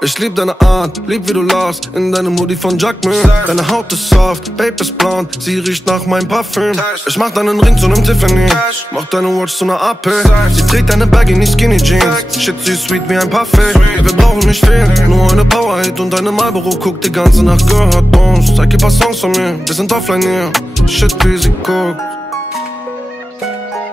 ich lieb deine Art, lieb wie du lachst In deine Moody von Jacqueline Deine Haut ist soft, Babe ist blond Sie riecht nach meinem Parfüm. Ich mach deinen Ring zu nem Tiffany Mach deine Watch zu ner AP Sie trägt deine Baggy, nicht Skinny Jeans. Shit, sie ist sweet wie ein Parfait. Wir brauchen nicht viel, nur eine Powerhit Und deine Marlboro. Guckt die ganze Nacht Girl, hört uns Zeig ihr paar Songs von mir, wir sind offline hier. Shit, wie sie guckt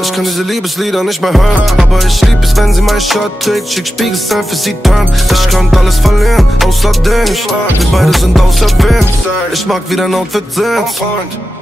Ich kann diese Liebeslieder nicht mehr hören. Aber ich lieb es, wenn sie mein Shirt trägt Schick Spiegel-Selfie, sie turn Ich könnte alles verlieren, außer dich. Wir beide sind auserwählt Ich mag, wie dein Outfit sitzt.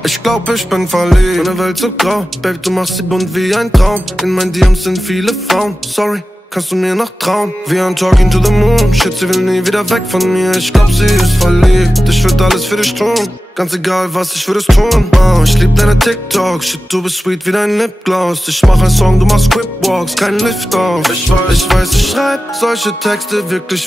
Ich glaub, ich bin verliebt. Meine Welt so grau. Babe, du machst sie bunt wie ein Traum. In meinen DMs sind viele Frauen. Sorry kannst du mir noch trauen? Wir haben Talking to the Moon. Shit, sie will nie wieder weg von mir. Ich glaub, sie ist verliebt. Ich würd alles für dich tun Ganz egal was, ich würde es tun. Oh, Ich lieb deine TikTok, shit, du bist sweet wie dein Lipgloss. Ich mach ein Song, du machst Squipwalks, kein Lift-Off. Ich weiß, ich weiß, ich schreib solche Texte wirklich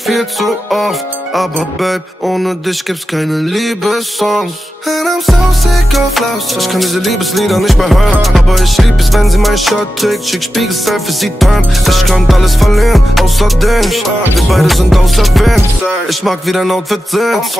viel zu oft. Aber Babe, ohne dich gibt's keine Liebessongs. And I'm so sick of love songs Ich kann diese Liebeslieder nicht mehr hören. Aber ich lieb es, wenn sie mein Shirt trägt. Schick Spiegel-Selfie, sie turn Ich könnte alles verlieren, außer dich. Wir beide sind auserwählt Ich mag, wie dein Outfit sitzt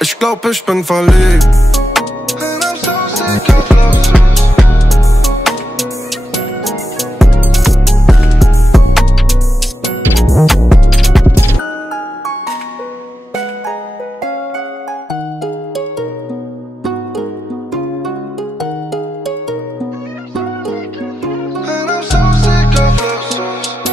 ich glaub, ich bin verliebt.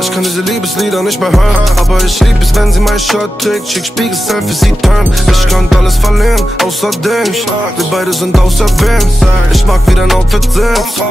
Ich kann diese Liebeslieder nicht mehr hören Aber ich lieb es, wenn sie mein Shirt trägt. Schick Spiegel-Selfie, sie turn Ich könnte alles verlieren, außer dich Wir beide sind auserwählt Ich mag, wie dein Outfit sitzt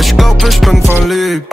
Ich glaub, ich bin verliebt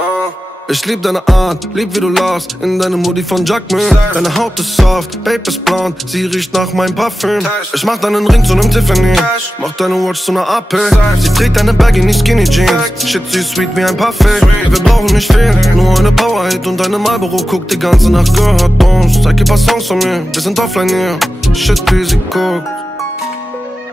ich lieb deine Art, lieb wie du lachst In deine Moody von Jacqueline Deine Haut ist soft, Babe ist blond Sie riecht nach meinem Parfüm. Ich mach deinen Ring zu nem Tiffany Mach deine Watch zu ner AP Sie trägt deine Baggy, nicht Skinny Jeans. Shit, sie ist sweet wie ein Parfait Wir brauchen nicht viel, nur eine Powerhit Und deine Marlboro. Guckt die ganze Nacht Girl, hört uns. Zeig ihr paar Songs von mir, wir sind offline hier. Shit, wie sie guckt.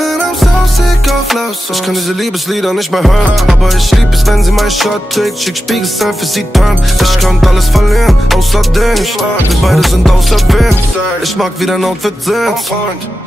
And I'm so sick auf Love Ich kann diese Liebeslieder nicht mehr hören Aber ich lieb es, wenn sie mein Shot tickt. Schick Spiegelstein für sie turn Ich kann alles verlieren, außer dich Wir beide sind auserwählt Ich mag wie dein Outfit sitzt.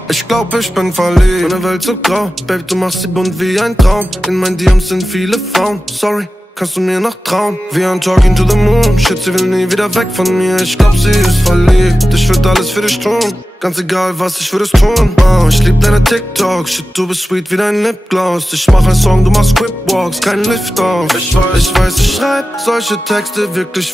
Ich glaub, ich bin verliebt. Meine Welt so grau. Babe, du machst sie bunt wie ein Traum. In mein DMs sind viele Frauen. Sorry kannst du mir noch trauen? Wir are talking to the moon, shit, sie will nie wieder weg von mir. Ich glaub, sie ist verliebt, ich würd alles für dich tun Ganz egal was, ich würde es tun. Oh, Ich lieb deine TikTok, shit, du bist sweet wie dein Lipgloss. Ich mach ein Song, du machst Scriptwalks, kein Lift-Off ich weiß, ich weiß, ich schreib solche Texte wirklich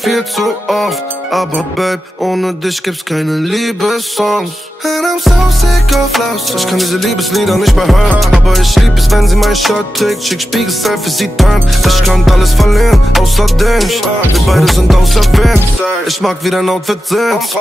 viel zu oft. Aber Babe, ohne dich gibt's keine Liebessongs. And I'm so sick of love songs. Ich kann diese Liebeslieder nicht mehr hören. Aber ich lieb es, wenn sie mein Shot tickt Schick Spiegelstein für sie turn Ich kann alles verlieren, außer dich. Wir beide sind auserwählt Ich mag wie dein Outfit sitzt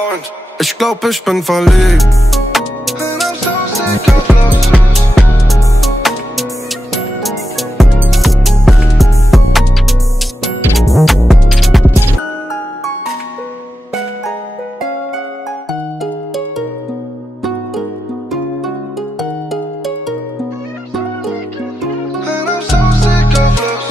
Ich glaub, ich bin verliebt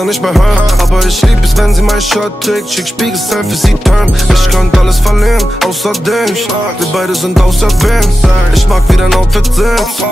Liebeslieder nicht mehr hören. Aber ich lieb es, wenn sie mein Shot tickt. Schick Spiegelstein für sie turn. Ich kann alles verlieren, außer dich. Wir beide sind auserwählt. Ich mag wie dein Outfit sitzt.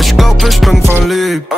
Ich glaub, ich bin verliebt.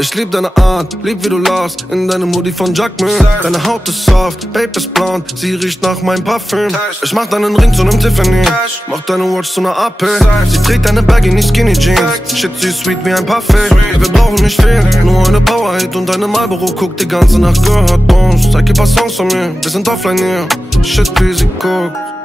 Ich lieb deine Art, lieb wie du lachst In deine Moody von Jacqueline Deine Haut ist soft, Babe ist blond Sie riecht nach meinem Parfüm. Ich mach deinen Ring zu nem Tiffany Mach deine Watch zu ner AP Sie trägt deine Baggy, nicht Skinny Jeans. Shit, sie ist sweet wie ein Parfait Wir brauchen nicht viel, nur eine Powerhit Und deine Marlboro. Guckt die ganze Nacht gehört uns. Zeig ihr paar Songs von mir, wir sind offline hier. Shit, wie sie guckt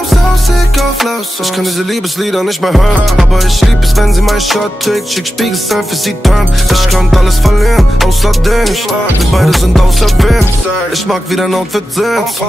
I'm so sick of love songs. Ich kann diese Liebeslieder nicht mehr hören Aber ich lieb es, wenn sie mein Shot tickt. Schick Spiegelstein für sie turn Ich kann alles verlieren, außer dich. Wir beide sind auserwählt Ich mag wie dein Outfit sitzt.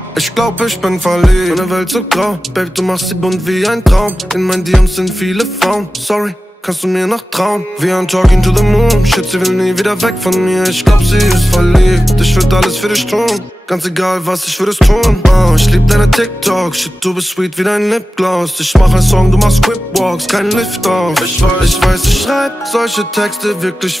Ich glaub, ich bin verliebt. Meine Welt so grau. Babe, du machst sie bunt wie ein Traum. In mein DMs sind viele Frauen. Sorry Kannst du mir noch trauen? Wir are talking to the moon. Shit, sie will nie wieder weg von mir. Ich glaub, sie ist verliebt. Ich würd alles für dich tun Ganz egal was, ich würde es tun. Oh, Ich lieb deine TikTok. Shit, du bist sweet wie dein Lipgloss. Ich mach ein Song, du machst Scriptwalks Kein Lift-Off ich weiß, ich weiß, ich schreib solche Texte wirklich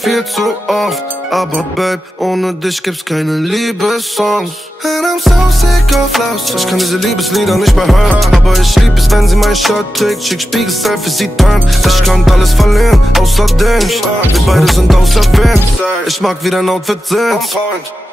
viel zu oft. Aber Babe, ohne dich gibt's keine Liebessongs. And I'm so sick of love songs. Ich kann diese Liebeslieder nicht mehr hören. Aber ich lieb es, wenn sie mein Shot tickt Schick Spiegelstein für sie turn Ich kann alles verlieren, außer dich. Wir beide sind auserwählt Ich mag wie dein Outfit sitzt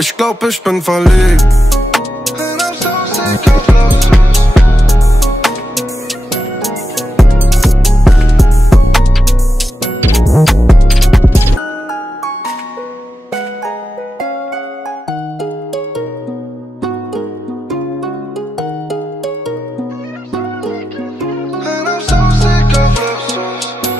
Ich glaub, ich bin verliebt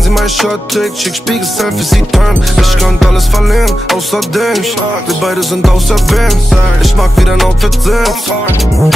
wenn sie mein Shot tickt Schick Spiegelstein für sie turn Ich kann alles verlieren, außer dich. Wir beide sind auserwählt Ich mag wie dein Outfit sitzt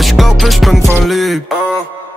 Ich glaub, ich bin verliebt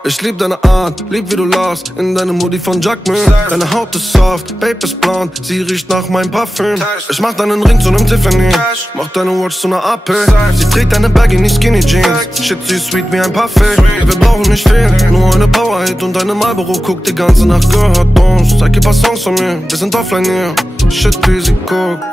ich lieb deine Art, lieb wie du lachst In deine Moody von Jacqueline Deine Haut ist soft, Babe ist blond Sie riecht nach meinem Parfüm. Ich mach deinen Ring zu nem Tiffany Mach deine Watch zu ner AP Sie trägt deine Baggy, nicht Skinny Jeans Shit, sie ist sweet wie ein Parfait. Wir brauchen nicht viel, nur eine Powerhit Und deine Marlboro. Guckt die ganze Nacht gehört uns. Zeig ihr paar Songs von mir, wir sind offline hier. Shit, wie sie guckt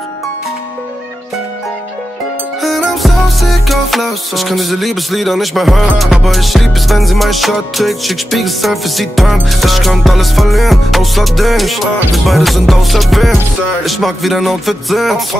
I'm so sick of love songs. Ich kann diese Liebeslieder nicht mehr hören. Aber ich lieb es, wenn sie mein Shot tickt. Schick Spiegelstein für sie turn Ich kann alles verlieren, außer dich Wir beide sind auserwählt Ich mag wie dein Outfit sitzt.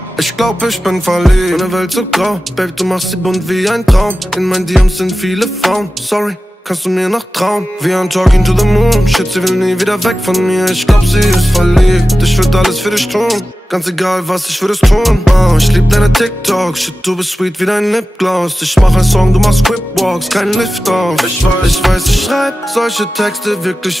Ich glaub, ich bin verliebt. Meine Welt so grau. Babe, du machst sie bunt wie ein Traum. In mein DMs sind viele Frauen. Sorry Kannst du mir noch trauen? Wir are talking to the moon Shit, sie will nie wieder weg von mir Ich glaub, sie ist verliebt Ich würd alles für dich tun. Ganz egal was, ich würde es tun. Oh, ich lieb deine TikTok, shit, du bist sweet wie dein Lipgloss. Ich mach einen Song, du machst Squipwalks, kein Lift-Off. Ich weiß, ich weiß, ich schreib solche Texte wirklich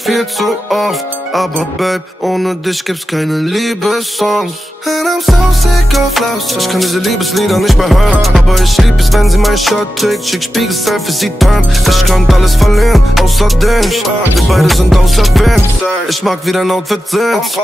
viel zu oft. Aber Babe, ohne dich gibt's keine Liebessongs. And I'm so sick of love songs. Ich kann diese Liebeslieder nicht mehr hören. Ich lieb es, wenn sie mein Shirt trägt. Schick Spiegel-Selfies, sie turn. Ich kann alles verlieren, außer dich. Wir beide sind auserwählt. Ich mag, wie dein Outfit sitzt.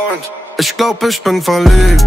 Ich glaub, ich bin verliebt.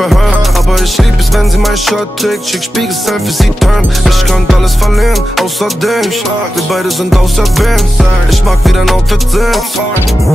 Mehr hören. Aber ich lieb es, wenn sie mein Shirt trägt. Schick Spiegel-Selfies, sie turn. Ich könnte alles verlieren, außer dich. Wir beide sind auserwählt. Ich mag, wie dein Outfit sitzt.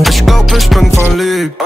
Ich glaub, ich bin verliebt.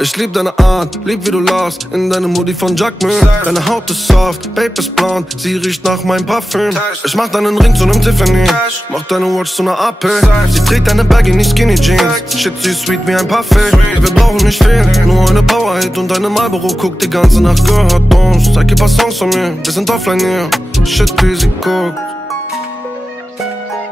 Ich lieb deine Art, lieb wie du lachst In deine Moody von Jacqueline Deine Haut ist soft, Babe ist blond Sie riecht nach meinem Parfüm. Ich mach deinen Ring zu nem Tiffany. Mach deine Watch zu ner AP Sie trägt deine Baggy, nicht Skinny Jeans. Shit, sie ist sweet wie ein Parfait Wir brauchen nicht viel, nur eine Powerhit Und deine Marlboro. Guckt die ganze Nacht gehört uns Zeig ihr paar Songs von mir, wir sind offline hier. Shit, wie sie guckt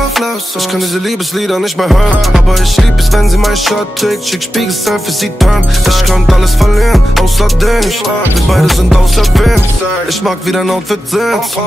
Of love songs. Ich kann diese Liebeslieder nicht mehr hören. Aber ich lieb es, wenn sie mein Shirt trägt. Schick Spiegel-Selfies, sie turn. Ich könnte alles verlieren, außer dich. Wir beide sind auserwählt. Ich mag, wie dein Outfit sitzt.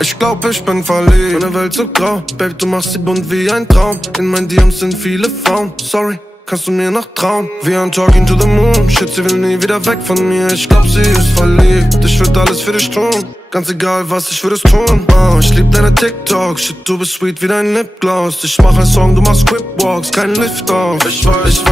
Ich glaub, ich bin verliebt. Meine Welt so grau. Babe, du machst sie bunt wie ein Traum. In meinen DMs sind viele Frauen. Sorry. Kannst du mir noch trauen? Wir are talking to the moon. Shit, sie will nie wieder weg von mir. Ich glaub, sie ist verliebt. Ich würd alles für dich tun. Ganz egal was, ich würd es tun. Oh, Ich lieb deine TikTok. Shit, du bist sweet wie dein Lipgloss. Ich mach einen Song, du machst Squipwalks Kein ich weiß, ich weiß, ich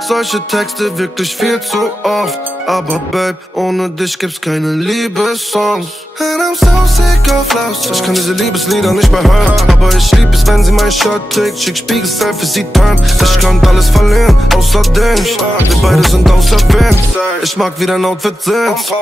solche Texte wirklich viel zu oft. Aber Babe, ohne dich gibt's keine Liebessongs. And I'm so sick of love songs. Ich kann diese Liebeslieder nicht mehr hören. Aber ich lieb es, wenn sie mein Shirt trägt. Schick Spiegel-Selfies, sie turn Ich könnte alles verlieren, außer dich Wir beide sind auserwählt Ich mag, wie dein Outfit sitzt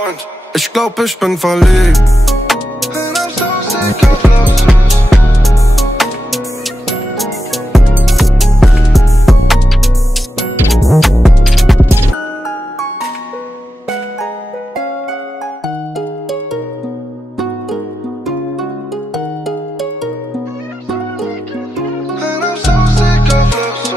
Ich glaub, ich bin verliebt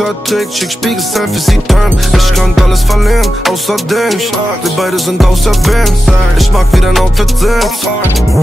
wenn sie mein Shirt trägt. Schick Spiegel-Selfies, sie turn. Ich könnte alles verlieren, außer dich. Wir beide sind auserwählt. Ich mag, wie dein Outfit sitzt.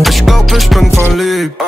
Ich glaub, ich bin verliebt.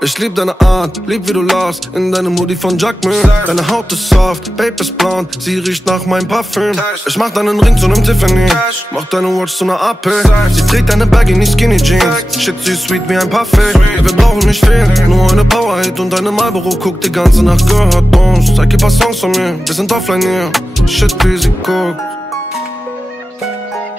Ich lieb deine Art, lieb wie du lachst In deine Moody von Jacqueline Deine Haut ist soft, Babe ist blond Sie riecht nach meinem Parfüm. Ich mach deinen Ring zu nem Tiffany Mach deine Watch zu ner AP Sie trägt deine Baggy, nicht Skinny Jeans. Shit, sie ist sweet wie ein Parfait. Wir brauchen nicht viel, nur eine Powerhit Und deine Marlboro. Guckt die ganze Nacht gehört uns Zeig ihr paar Songs von mir, wir sind offline hier. Shit, wie sie guckt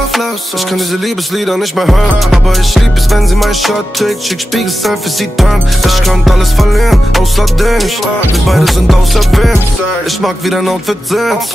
Of love songs. Ich kann diese Liebeslieder nicht mehr hören Aber ich lieb es, wenn sie mein Shirt trägt Schick Spiegel-Selfies, sie turn Ich könnte alles verlieren, außer dich. Wir beide sind auserwählt Ich mag, wie dein Outfit sitzt.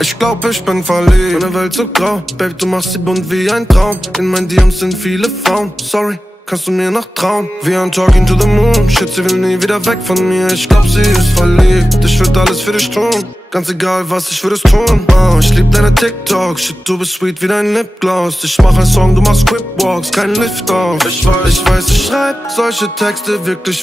Ich glaub, ich bin verliebt. Meine Welt so grau. Babe, du machst sie bunt wie ein Traum. In meinen DMs sind viele Frauen. Sorry Kannst du mir noch trauen? Wir are talking to the moon. Shit, sie will nie wieder weg von mir. Ich glaub, sie ist verliebt Ich würd alles für dich tun. Ganz egal was, ich würd es tun. Oh, Ich lieb deine TikTok. Shit, du bist sweet wie dein Lipgloss. Ich mach einen Song, du machst Squipwalks Kein Lift-Off. Ich weiß, ich weiß, ich schreib solche Texte wirklich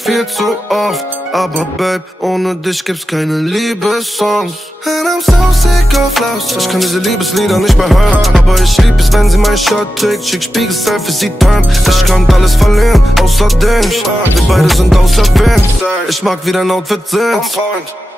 viel zu oft. Aber Babe, ohne dich gibt's keine Liebessongs And I'm so sick of love songs. Ich kann diese Liebeslieder nicht mehr hören. Aber ich lieb es, wenn sie mein Shirt trägt. Schick Spiegel-Selfies, sie turn Ich könnte alles verlieren, außer dich. Wir beide sind auserwählt Ich mag, wie dein Outfit sitzt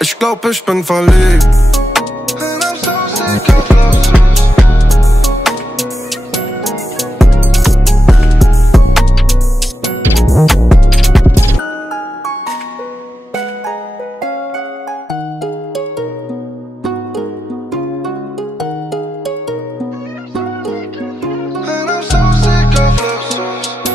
Ich glaub, ich bin verliebt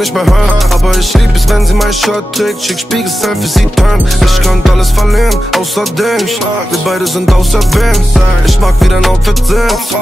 nicht mehr hören Aber ich lieb es, wenn sie mein Shirt trägt. Schick Spiegel-Selfie, sie turn Ich könnte alles verlieren, außerdem Wir beide sind auserwählt Ich mag, wie dein Outfit sitzt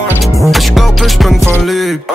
Ich glaub, ich bin verliebt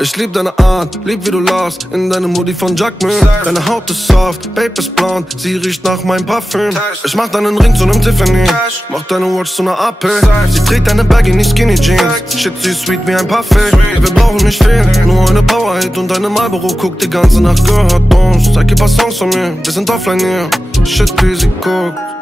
ich lieb deine Art, lieb wie du lachst In deinem Hoodie von Jacqueline Deine Haut ist soft, Babe ist blond Sie riecht nach meinem Parfüm. Ich mach deinen Ring zu nem Tiffany Mach deine Watch zu ner AP Sie trägt deine Baggy, nicht Skinny Jeans. Shit, sie ist sweet wie ein Parfait Wir brauchen nicht viel, nur eine Powerhit Und deine Marlboro. Guckt die ganze Nacht gehört uns Zeig ihr paar Songs von mir, wir sind offline hier. Shit, wie sie guckt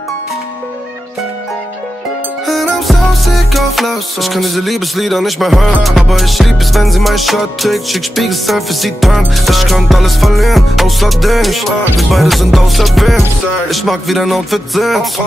laut Ich kann diese Liebeslieder nicht mehr hören Aber ich lieb es, wenn sie mein Shirt trägt. Schick Spiegel-Selfie, sie turn Ich könnte alles verlieren, außer dich Wir beide sind auserwählt Ich mag, wie dein Outfit sitzt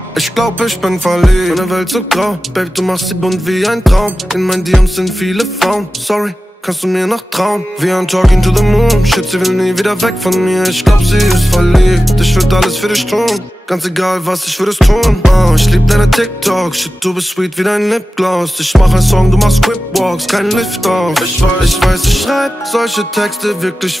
ich glaub, ich bin verliebt. Meine Welt so grau. Babe, du machst sie bunt wie ein Traum. In mein DMs sind viele Frauen. Sorry kannst du mir noch trauen? Wir are talking to the moon. Shit, sie will nie wieder weg von mir. Ich glaub, sie ist verliebt. Ich würd alles für dich tun Ganz egal was, ich würde es tun. Oh, Ich lieb deine TikTok. Shit, du bist sweet wie dein Lipgloss. Ich mach ein Song, du machst Quipwalks, kein Lift-Off ich weiß, ich weiß, ich schreib solche Texte wirklich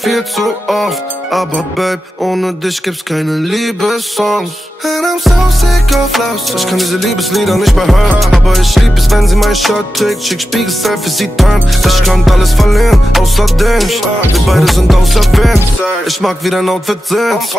viel zu oft. Aber Babe, ohne dich gibt's keine Liebessongs. And I'm so sick of love songs Ich kann diese Liebeslieder nicht mehr hören. Aber ich lieb es, wenn sie mein Shirt trägt. Schick Spiegel-Selfie, sie turn Ich könnte alles verlieren, außer dich. Wir beide sind auserwählt Ich mag, wie dein Outfit sitzt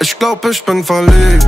ich glaub, ich bin verliebt.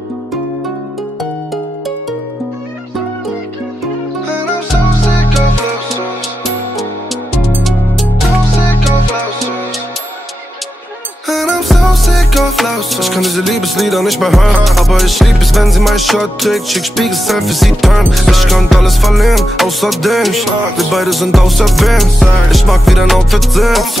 Nicht mehr hören Aber ich lieb es, wenn sie mein Shirt trägt. Schick Spiegel-Selfie, sie turn Ich könnte alles verlieren, außer dich Wir beide sind auserwählt Ich mag, wie dein Outfit sitzt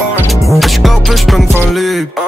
Ich glaub, ich bin verliebt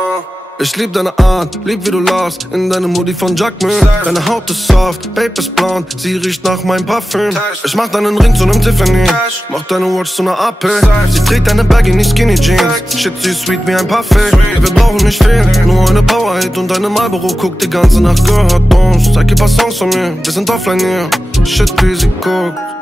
ich lieb deine Art, lieb wie du lachst In deinem Hoodie von Jacqueline Deine Haut ist soft, Babe ist blond Sie riecht nach meinem Parfüm. Ich mach deinen Ring zu nem Tiffany Mach deine Watch zu ner AP Sie trägt deine Baggy, nicht Skinny Jeans. Shit, sie ist sweet wie ein Parfait. Wir brauchen nicht viel, nur eine Powerhit Und deine Marlboro guckt die ganze Nacht gehört uns Zeig ihr paar Songs von mir, wir sind offline hier. Shit, wie sie guckt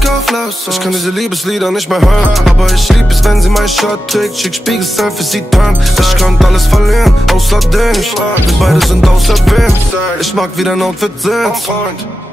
sick auf laut Ich kann diese Liebeslieder nicht mehr hören Aber ich lieb es, wenn sie mein Shirt trägt Schick Spiegel-Selfie, sie turn. Ich könnte alles verlieren, außer dich Wir beide sind auserwählt Ich mag, wie dein Outfit sitzt.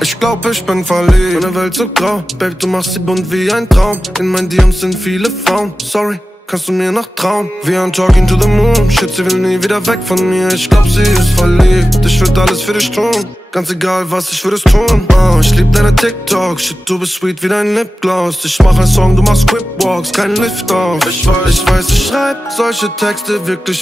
Ich glaub, ich bin verliebt. Meine Welt so grau. Babe, du machst sie bunt wie ein Traum. In meinen DMs sind viele Frauen. Sorry kannst du mir noch trauen? Wir are talking to the moon. Shit, sie will nie wieder weg von mir. Ich glaub, sie ist verliebt. Ich würd alles für dich tun Ganz egal was, ich würde es tun. Oh, Ich lieb deine TikTok. Shit, du bist sweet wie dein Lipgloss. Ich mach ein Song, du machst Quipwalks, kein Lift-Off ich weiß, ich weiß, ich schreib solche Texte wirklich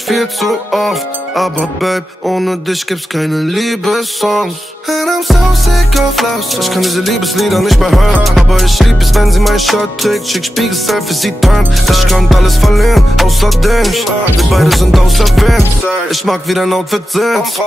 viel zu oft. Aber Babe, ohne dich gibt's keine Liebessongs. And I'm so sick of love songs. Ich kann diese Liebeslieder nicht mehr hören. Aber ich lieb es, wenn sie mein Shirt trägt. Schick Spiegel-Selfie, sie turn Ich könnte alles verlieren, außer dich. Wir beide sind auserwählt Ich mag, wie dein Outfit sitzt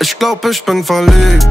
ich glaub, ich bin verliebt.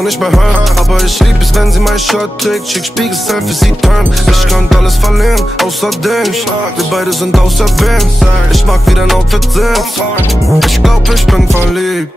Liebeslieder nicht mehr hören Aber ich lieb es, wenn sie mein Shirt trägt. Schick Spiegel-Selfie, sie turn Ich könnte alles verlieren, außer dich Wir beide sind auserwählt Ich mag, wie dein Outfit sitzt Ich glaub, ich bin verliebt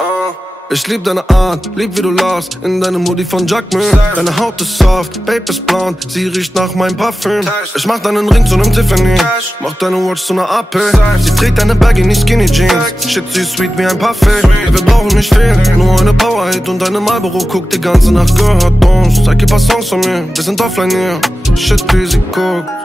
ich lieb deine Art, lieb wie du lachst In deinem Hoodie von Jacqueline Deine Haut ist soft, Babe ist blond Sie riecht nach meinem Parfüm. Ich mach deinen Ring zu nem Tiffany Mach deine Watch zu ner AP Sie trägt deine Baggy, nicht Skinny Jeans. Shit, sie ist sweet wie ein Parfait. Wir brauchen nicht viel, nur eine Powerhit Und deine Marlboro. Guckt die ganze Nacht gehört uns Zeig ihr paar Songs von mir, wir sind offline hier. Shit, wie sie guckt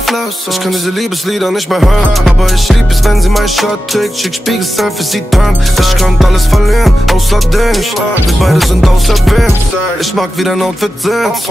of Love Songs. Ich kann diese Liebeslieder nicht mehr hören. Aber ich lieb es, wenn sie mein Shot trägt. Schick Spiegelstein für sie turn. Ich könnte alles verlieren, außer dich. Wir beide sind auserwählt. Ich mag, wie dein Outfit sitzt.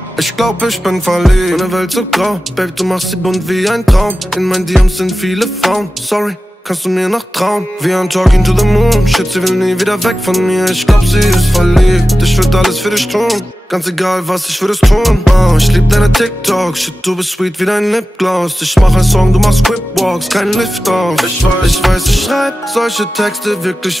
Ich glaub, ich bin verliebt. Meine Welt so grau. Babe, du machst sie bunt wie ein Traum. In meinen DMs sind viele Frauen. Sorry kannst du mir noch trauen? Wie ein Talking to the Moon, shit, sie will nie wieder weg von mir Ich glaub, sie ist verliebt, ich würd alles für dich tun Ganz egal was, ich würde es tun. Oh, Ich lieb deine TikToks, shit, du bist sweet wie dein Lipgloss. Ich mach einen Song, du machst Squidwalks, kein Lift-Off ich weiß, ich weiß, ich schreib solche Texte wirklich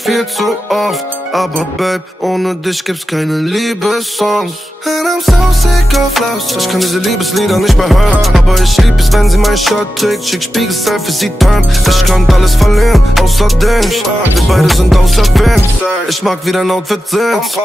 viel zu oft. Aber Babe, ohne dich gibt's keine Liebessongs. And I'm so sick of love songs Ich kann diese Liebeslieder nicht mehr hören. Aber ich lieb es, wenn sie mein Shirt trägt. Schick Spiegelstyle für sie turn Ich könnte alles verlieren, außer dich. Wir beide sind auserwählt Ich mag, wie dein Outfit sitzt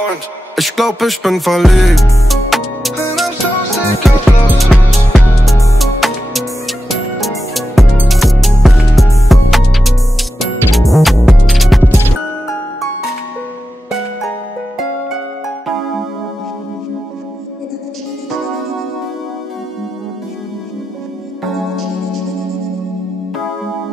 ich glaub, ich bin verliebt.